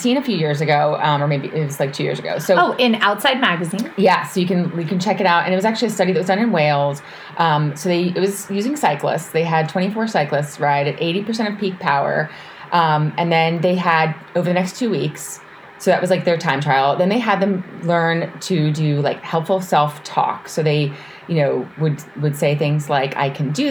seen a few years ago, um, or maybe it was like two years ago. So, Oh, in Outside Magazine. yeah, so you can you can check it out, and it was actually a study that was done in Wales. Um, so they it was using cyclists. They had 24 cyclists ride at 80 percent of peak power, um, and then they had over the next two weeks. So that was like their time trial. Then they had them learn to do like helpful self talk. So they, you know, would would say things like, "I can do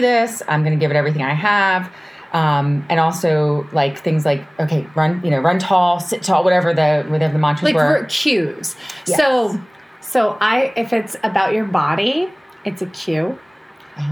this. I'm going to give it everything I have." Um, and also like things like okay, run, you know, run tall, sit tall, whatever the whatever the mantras like were. cues. Yes. So, so I if it's about your body, it's a cue.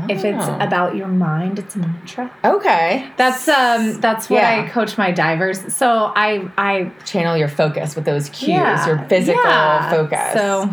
If it's Oh. about your mind, it's a mantra. okay, That's um that's what Yeah. I coach my divers. So I I channel your focus with those cues, yeah, your physical yeah. focus. So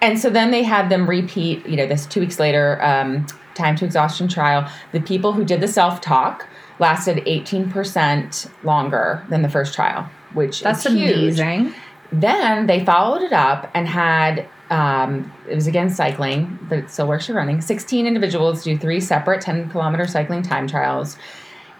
and so then they had them repeat, you know, this two weeks later, um, time to exhaustion trial. The people who did the self talk lasted 18% longer than the first trial, which that's is huge. amazing. Then they followed it up and had um, it was again cycling, but it still works for running. 16 individuals do three separate 10 kilometer cycling time trials.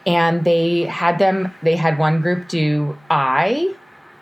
And they had them, they had one group do I,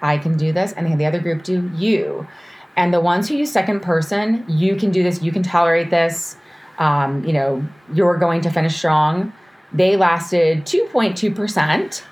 I can do this, and they had the other group do you. And the ones who use second person, you can do this, you can tolerate this, um, you know, you're going to finish strong. They lasted 2.2%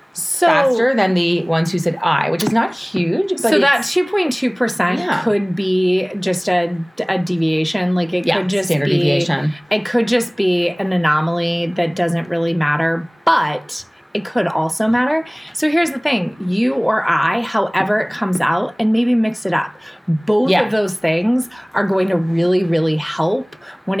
So faster than the ones who said I, which is not huge. But so that two point two percent Yeah. could be just a, a deviation. Like it yeah, could just standard be deviation. it could just be an anomaly that doesn't really matter, but it could also matter. So here's the thing you or I, however it comes out, and maybe mix it up. Both Yeah. of those things are going to really, really help when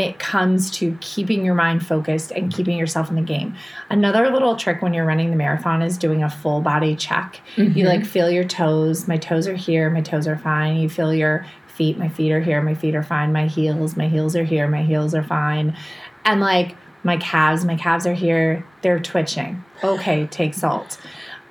it comes to keeping your mind focused and keeping yourself in the game. Another little trick when you're running the marathon is doing a full body check. Mm-hmm. You like feel your toes. My toes are here, my toes are fine. You feel your feet, my feet are here, my feet are fine. My heels, my heels are here, my heels are fine. And like my calves, my calves are here, they're twitching. Okay, take salt.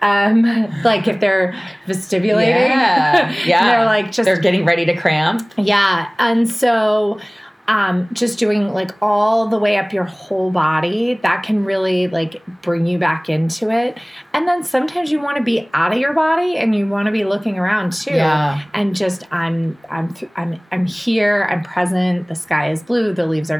Um, like if they're vestibulating, Yeah, yeah. they're like just they're getting ready to cramp. yeah. And so um just doing like all the way up your whole body that can really like bring you back into it and then sometimes you want to be out of your body and you want to be looking around too Yeah. and just i'm i'm i'm i'm here i'm present the sky is blue the leaves are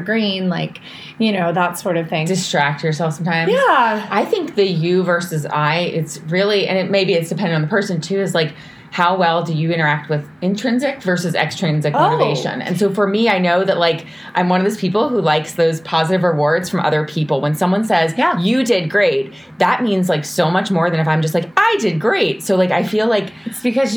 green like you know that sort of thing Distract yourself sometimes. yeah I think the you versus I, it's really, and it maybe it's dependent on the person too, is like how well do you interact with intrinsic versus extrinsic Oh. motivation? And so for me, I know that like I'm one of those people who likes those positive rewards from other people. When someone says, Yeah. you did great, that means like so much more than if I'm just like, I did great. So like I feel like it's because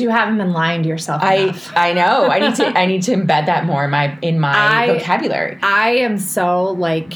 you haven't been lying to yourself I enough. I know. I need to I need to embed that more in my in my I- vocabulary. I am so like,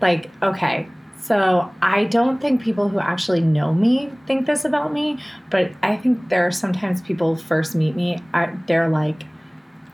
like okay. So I don't think people who actually know me think this about me, but I think there are sometimes people first meet me, I, they're like,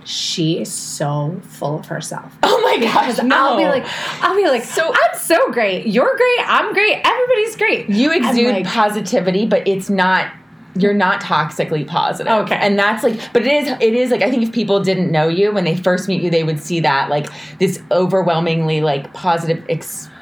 she is so full of herself. Oh my gosh, no. I'll be like, I'll be like, So- I'm so great. You're great. I'm great. Everybody's great. you exude like- positivity, but it's not you're not toxically positive. Okay. And that's like but it is it is like I think if people didn't know you when they first meet you, they would see that like this overwhelmingly like positive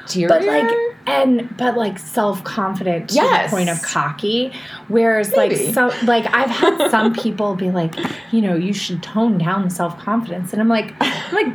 exterior. but like and but like self-confident to Yes. the point of cocky whereas like Maybe. so like i've had some people be like you know you should tone down the self-confidence and i'm like i'm like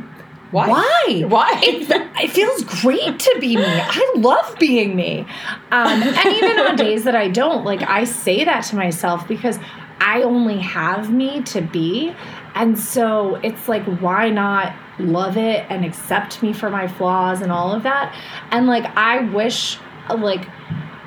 Why? why Why? it, it feels great to be me i love being me um, and even on days that i don't like i say that to myself because i only have me to be and so it's like why not love it and accept me for my flaws and all of that. And like i wish like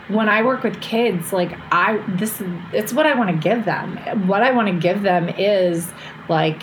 when i work with kids like i this it's what i want to give them. What i want to give them is like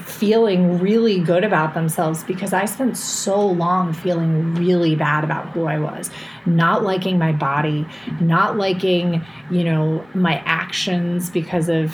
feeling really good about themselves because I spent so long feeling really bad about who I was, not liking my body, not liking, you know, my actions because of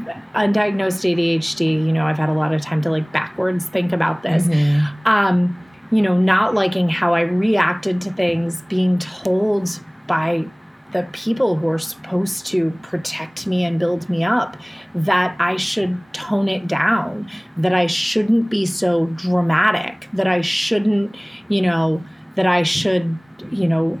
undiagnosed ADHD. You know, I've had a lot of time to like backwards think about this. Mm-hmm. Um, you know, not liking how I reacted to things, being told by the people who are supposed to protect me and build me up that I should tone it down, that I shouldn't be so dramatic, that I shouldn't, you know, that I should, you know,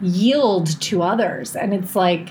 yield to others. And it's like,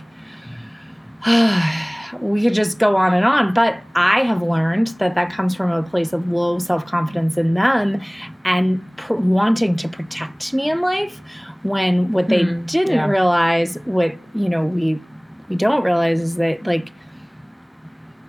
we could just go on and on. But I have learned that that comes from a place of low self confidence in them and pr- wanting to protect me in life when what they mm, didn't yeah. realize what you know we we don't realize is that like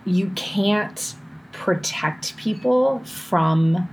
you can't protect people from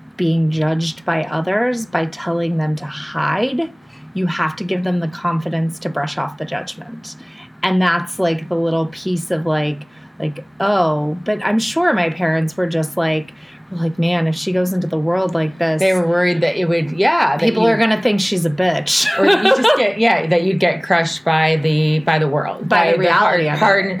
being judged by others by telling them to hide you have to give them the confidence to brush off the judgment and that's like the little piece of like like oh but i'm sure my parents were just like like, man, if she goes into the world like this, they were worried that it would, yeah, people are gonna think she's a bitch, or you just get, yeah, that you'd get crushed by the by the world, by, by the reality, the hard, hard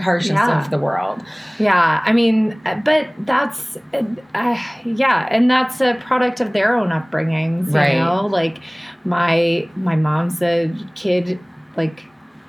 harshness yeah. of the world. Yeah, I mean, but that's, uh, yeah, and that's a product of their own upbringings, right? Know, like my my mom's a kid, like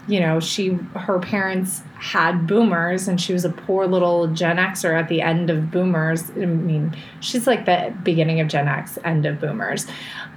you know, she her parents had boomers and she was a poor little Gen Xer at the end of boomers. I mean, she's like the beginning of Gen X, end of boomers.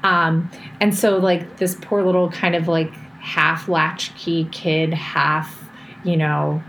Um, and so like this poor little kind of like half latchkey kid, half, you know,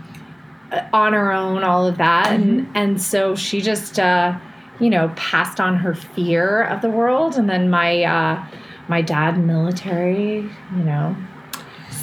uh, on her own, all of that. Mm-hmm. And and so she just uh, you know, passed on her fear of the world. And then my uh my dad military, you know,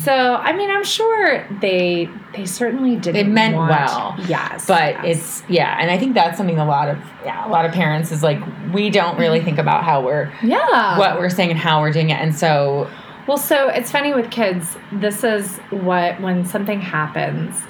so I mean, I'm sure they they certainly didn't. They meant want, well, yes. But yes. it's yeah, and I think that's something a lot of yeah a lot of parents is like we don't really mm-hmm. think about how we're yeah what we're saying and how we're doing it, and so well, so it's funny with kids. This is what when something happens,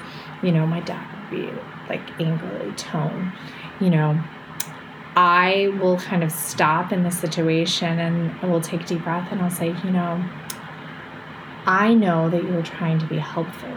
you know, my dad would be like angrily tone, you know. I will kind of stop in the situation and I will take deep breath and I'll say, you know, I know that you're trying to be helpful.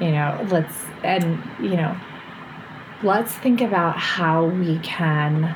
You know, let's, and, you know, let's think about how we can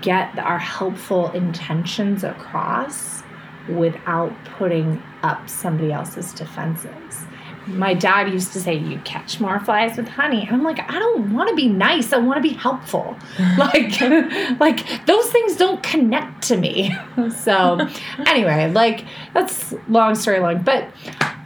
get our helpful intentions across without putting up somebody else's defenses my dad used to say you catch more flies with honey. And i'm like i don't want to be nice. I want to be helpful. Like like those things don't connect to me. So anyway like that's long story long. But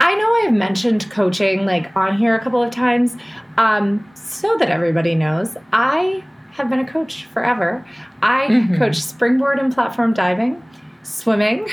i know i've mentioned coaching like on here a couple of times. Um, so that everybody knows i have been a coach forever. I mm-hmm. coach springboard and platform diving swimming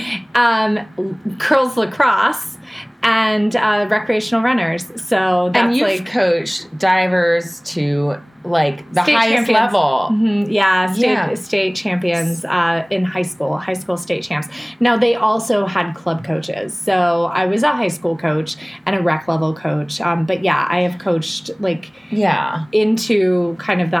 um, girls lacrosse and uh, recreational runners. So that's and you've like coached divers to like the highest champions. level. Mm-hmm. Yeah, state, yeah. state champions uh, in high school, high school state champs. Now they also had club coaches. So I was a high school coach and a rec level coach. Um, but yeah, I have coached like yeah into kind of the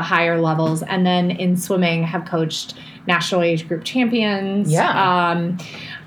higher levels, and then in swimming have coached national age group champions. Yeah. Um,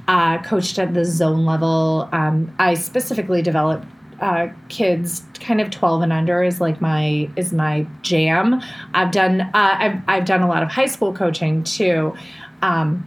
uh, coached at the zone level. Um, I specifically developed uh, kids kind of 12 and under is like my is my jam i've done uh, I've, I've done a lot of high school coaching too um,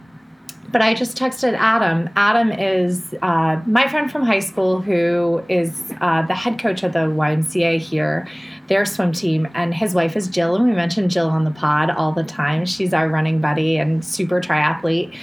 but I just texted Adam. Adam is uh, my friend from high school who is uh, the head coach of the YMCA here, their swim team, and his wife is Jill. And we mention Jill on the pod all the time. She's our running buddy and super triathlete.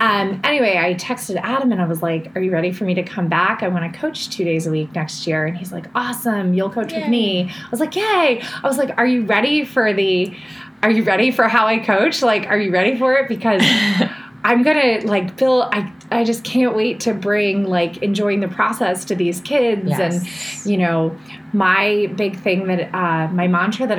Um, anyway, I texted Adam and I was like, Are you ready for me to come back? I want to coach two days a week next year. And he's like, Awesome, you'll coach Yay. with me. I was like, Yay. I was like, Are you ready for the. Are you ready for how I coach? Like, are you ready for it? Because I'm gonna like Bill. I I just can't wait to bring like enjoying the process to these kids, yes. and you know, my big thing that uh, my mantra that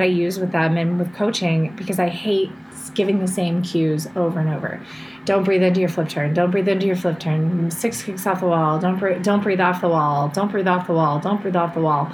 I use with them and with coaching because I hate giving the same cues over and over. Don't breathe into your flip turn. Don't breathe into your flip turn. Six kicks off the wall. Don't breathe, don't breathe off the wall. Don't breathe off the wall. Don't breathe off the wall.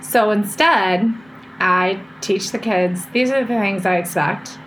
So instead, I teach the kids these are the things I expect.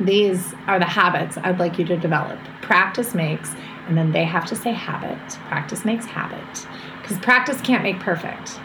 These are the habits I'd like you to develop. Practice makes, and then they have to say habit. Practice makes habit. Because practice can't make perfect,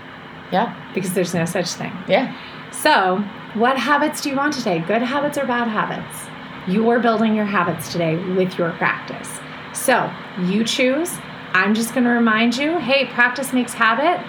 Yeah. because there's no such thing. Yeah. So, what habits do you want today? Good habits or bad habits? You're building your habits today with your practice. So, you choose. I'm just going to remind you, hey, practice makes habit.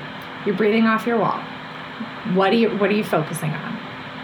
You're breathing off your wall. What are you what are you focusing on?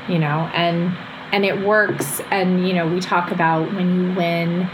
You know, and and it works and you know, we talk about when you win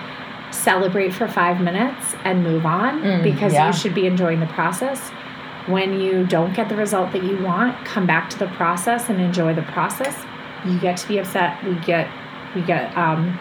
celebrate for 5 minutes and move on Mm, because yeah. you should be enjoying the process. When you don't get the result that you want come back to the process and enjoy the process. You get to be upset. We get we get um,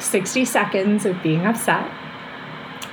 60 seconds of being upset.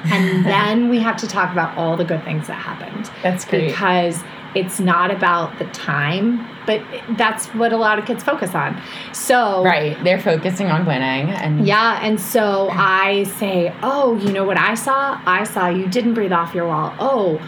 And then we have to talk about all the good things that happened. That's great. because it's not about the time but that's what a lot of kids focus on so Right. They're focusing on winning and yeah, and so I say, "Oh, you know what I saw? I saw you didn't breathe off your wall." Oh,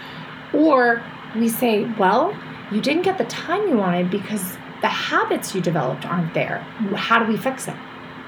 or we say, "Well, you didn't get the time you wanted because the habits you developed aren't there. How do we fix it?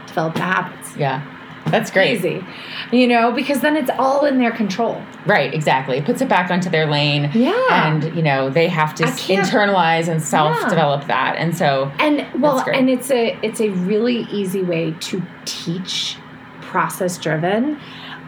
Develop the habits." Yeah. That's great. Easy, you know, because then it's all in their control. Right, exactly. It puts it back onto their lane. Yeah. And, you know, they have to I s- can't- internalize and self develop that. And so, and well That's great. and it's a it's a really easy way to teach process driven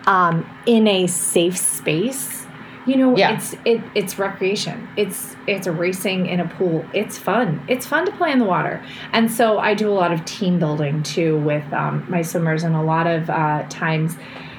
um, in a safe space you know Yeah. it's it, it's recreation. It's it's racing in a pool. It's fun. It's fun to play in the water. And so i do a lot of team building too with um, my swimmers and a lot of uh, times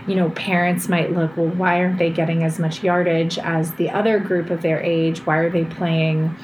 you know parents might look well why aren't they getting as much yardage as the other group of their age? Why are they playing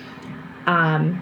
um,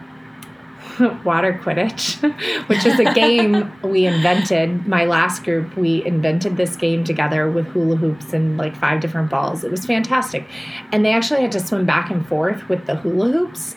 water quidditch, which is a game we invented. My last group, we invented this game together with hula hoops and like five different balls. It was fantastic. And they actually had to swim back and forth with the hula hoops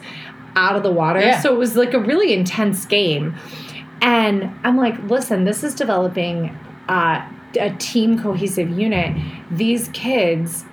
out of the water. Yeah. So it was like a really intense game. And I'm like, listen, this is developing uh, a team cohesive unit. These kids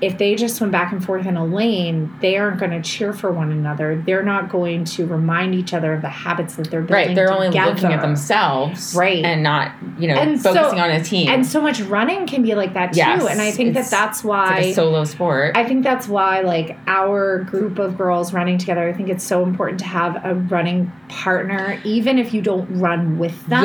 if they just swim back and forth in a lane, they aren't going to cheer for one another. They're not going to remind each other of the habits that they're building. right, they're only looking at together. themselves. Right. And not, you know, And so- focusing on a team. And so much running can be like that too. Yes, and I think that that's why like a solo sport. I think that's why, like, our group of girls running together, I think it's so important to have a running partner, even if you don't run with them,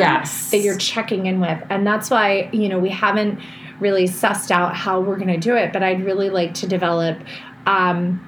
Yes. that you're checking in with. And that's why, you know, we haven't really sussed out how we're going to do it, but I'd really like to develop. Um,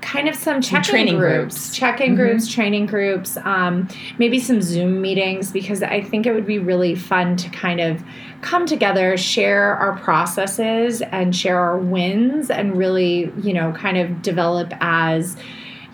kind of some check-in training groups, groups. check-in Mhm. groups, training groups, um, maybe some Zoom meetings because I think it would be really fun to kind of come together, share our processes, and share our wins, and really, you know, kind of develop as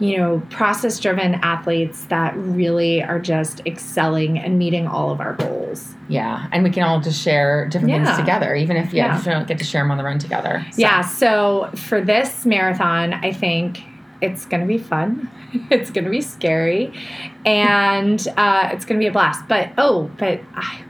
you know, process driven athletes that really are just excelling and meeting all of our goals. yeah. And we can all just share different Yeah. things together, even if, yeah, Yeah. if we don't get to share them on the run together. So- Yeah, so for this marathon, I think it's going to be fun. It's going to be scary, and uh, it's going to be a blast. But oh, but I,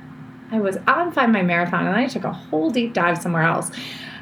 I was on Find My Marathon, and I took a whole deep dive somewhere else.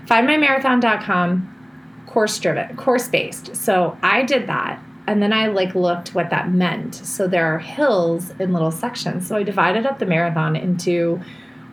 FindMyMarathon.com, course driven, course based. So I did that. And then I like looked what that meant. So there are hills in little sections. So I divided up the marathon into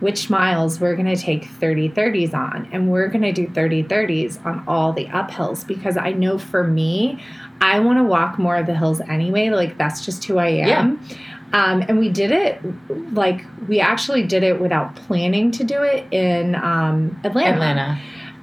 which miles we're going to take 30 30s on. And we're going to do 30 30s on all the uphills because I know for me, I want to walk more of the hills anyway. Like that's just who I am. Um, and we did it like we actually did it without planning to do it in um, Atlanta. Atlanta.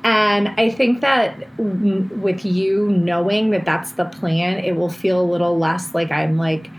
And I think that with you knowing that that's the plan, it will feel a little less like I'm like,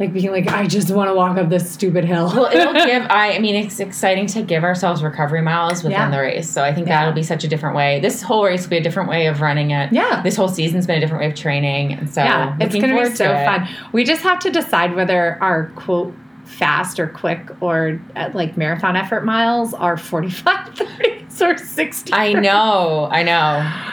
like being like, I just want to walk up this stupid hill. Well, it'll give. I, I mean, it's exciting to give ourselves recovery miles within Yeah. the race. So I think Yeah. that'll be such a different way. This whole race will be a different way of running it. Yeah. This whole season's been a different way of training, and so yeah, it's going to be so it. fun. We just have to decide whether our quote fast or quick or uh, like marathon effort miles are 45 30s or 60. I know, I know.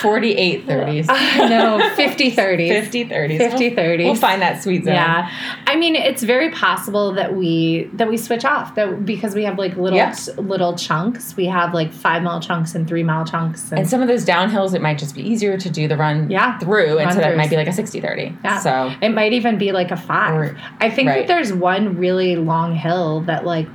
48 30s. I know, 50 30s. 50 30s. 50 We'll- We'll find that sweet zone. Yeah, I mean, it's very possible that we that we switch off that because we have like little Yeah. little chunks. We have like five mile chunks and three mile chunks, and, And some of those downhills, it might just be easier to do the run Yeah. through. And so that might be like a 60 30. Yeah. So, it might even be like a five. Or- I think right. that there's one really long hill that like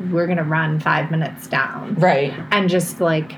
we're gonna run five minutes down right. and just like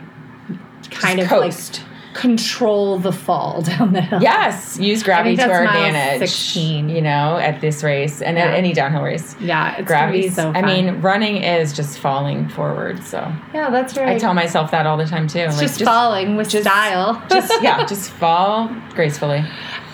kind Just of coast. like control the fall down the hill. Yes, use gravity to our advantage. 16. You know, at this race and at any downhill race. yeah, it's Gravity. So. I mean, running is just falling forward. So yeah, that's right. I tell myself that all the time too. Like, just, falling with just- style. just yeah, just fall gracefully.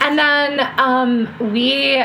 And then um, we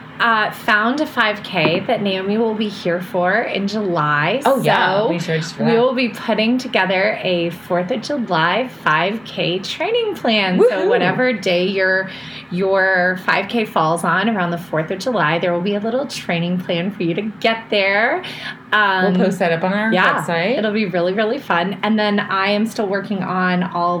uh, found a 5K that Naomi will be here for in July. Oh yeah, So we searched for we will be putting together a 4th of July 5K training plan. So whatever day your your 5K falls on around the 4th of July, there will be a little training plan for you to get there. Um, We'll post that up on our yeah, website. it'll be really really fun. And then I am still working on all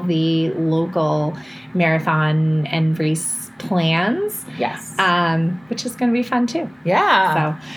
the local marathon and race plans, yes. um, which is going to be fun too. yeah. So,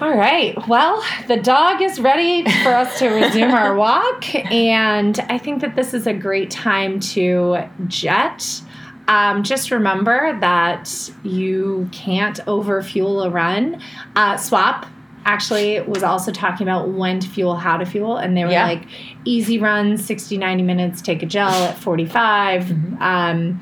all right. Well, the dog is ready for us to resume our walk, and I think that this is a great time to jet. Um, just remember that you can't overfuel a run. Uh, Swap actually was also talking about when to fuel, how to fuel, and they were Yeah. like easy runs, 60, 90 minutes, take a gel at 45. Mm-hmm. Um,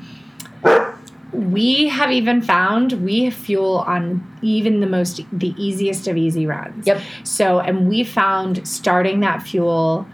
we have even found we fuel on even the most the easiest of easy runs. Yep. So and we found starting that fuel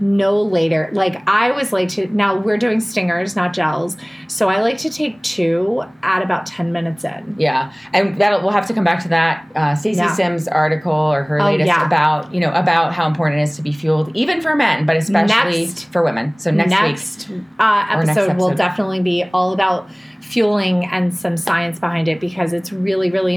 no later. Like I was like to now we're doing stingers, not gels. So I like to take two at about 10 minutes in. Yeah, and that we'll have to come back to that. Uh, Stacy Yeah. Sims article or her Oh, latest yeah. about you know about how important it is to be fueled, even for men, but especially Next. for women. So next, week, uh, Or next episode will definitely be all about fueling and some science behind it because it's really really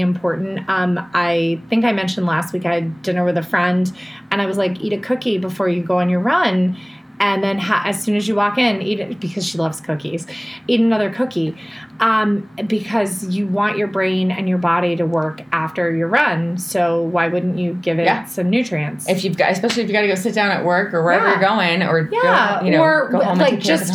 important. Um, i think i mentioned last week i had dinner with a friend and i was like eat a cookie before you go on your run and then ha- as soon as you walk in eat it because she loves cookies eat another cookie um, because you want your brain and your body to work after your run so why wouldn't you give it Yeah. some nutrients if you've got, especially if you got to go sit down at work or wherever Yeah. you're going, or Yeah, go, you know, or, go home like, and take care of just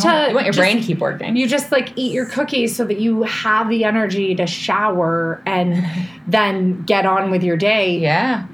to- you want your just- brain to keep working. You just like eat your cookies so that you have the energy to shower and then get on with your day. yeah,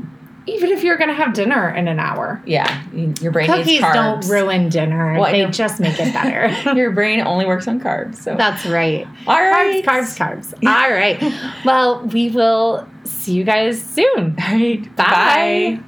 Even if you're going to have dinner in an hour. yeah, your brain Cookies needs carbs. don't ruin dinner. Well, they your- just make it better. your brain only works on carbs. So That's right. all right, Carbs, carbs, carbs. All right. Well, we will see you guys soon. All right, Bye.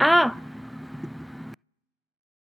Ah.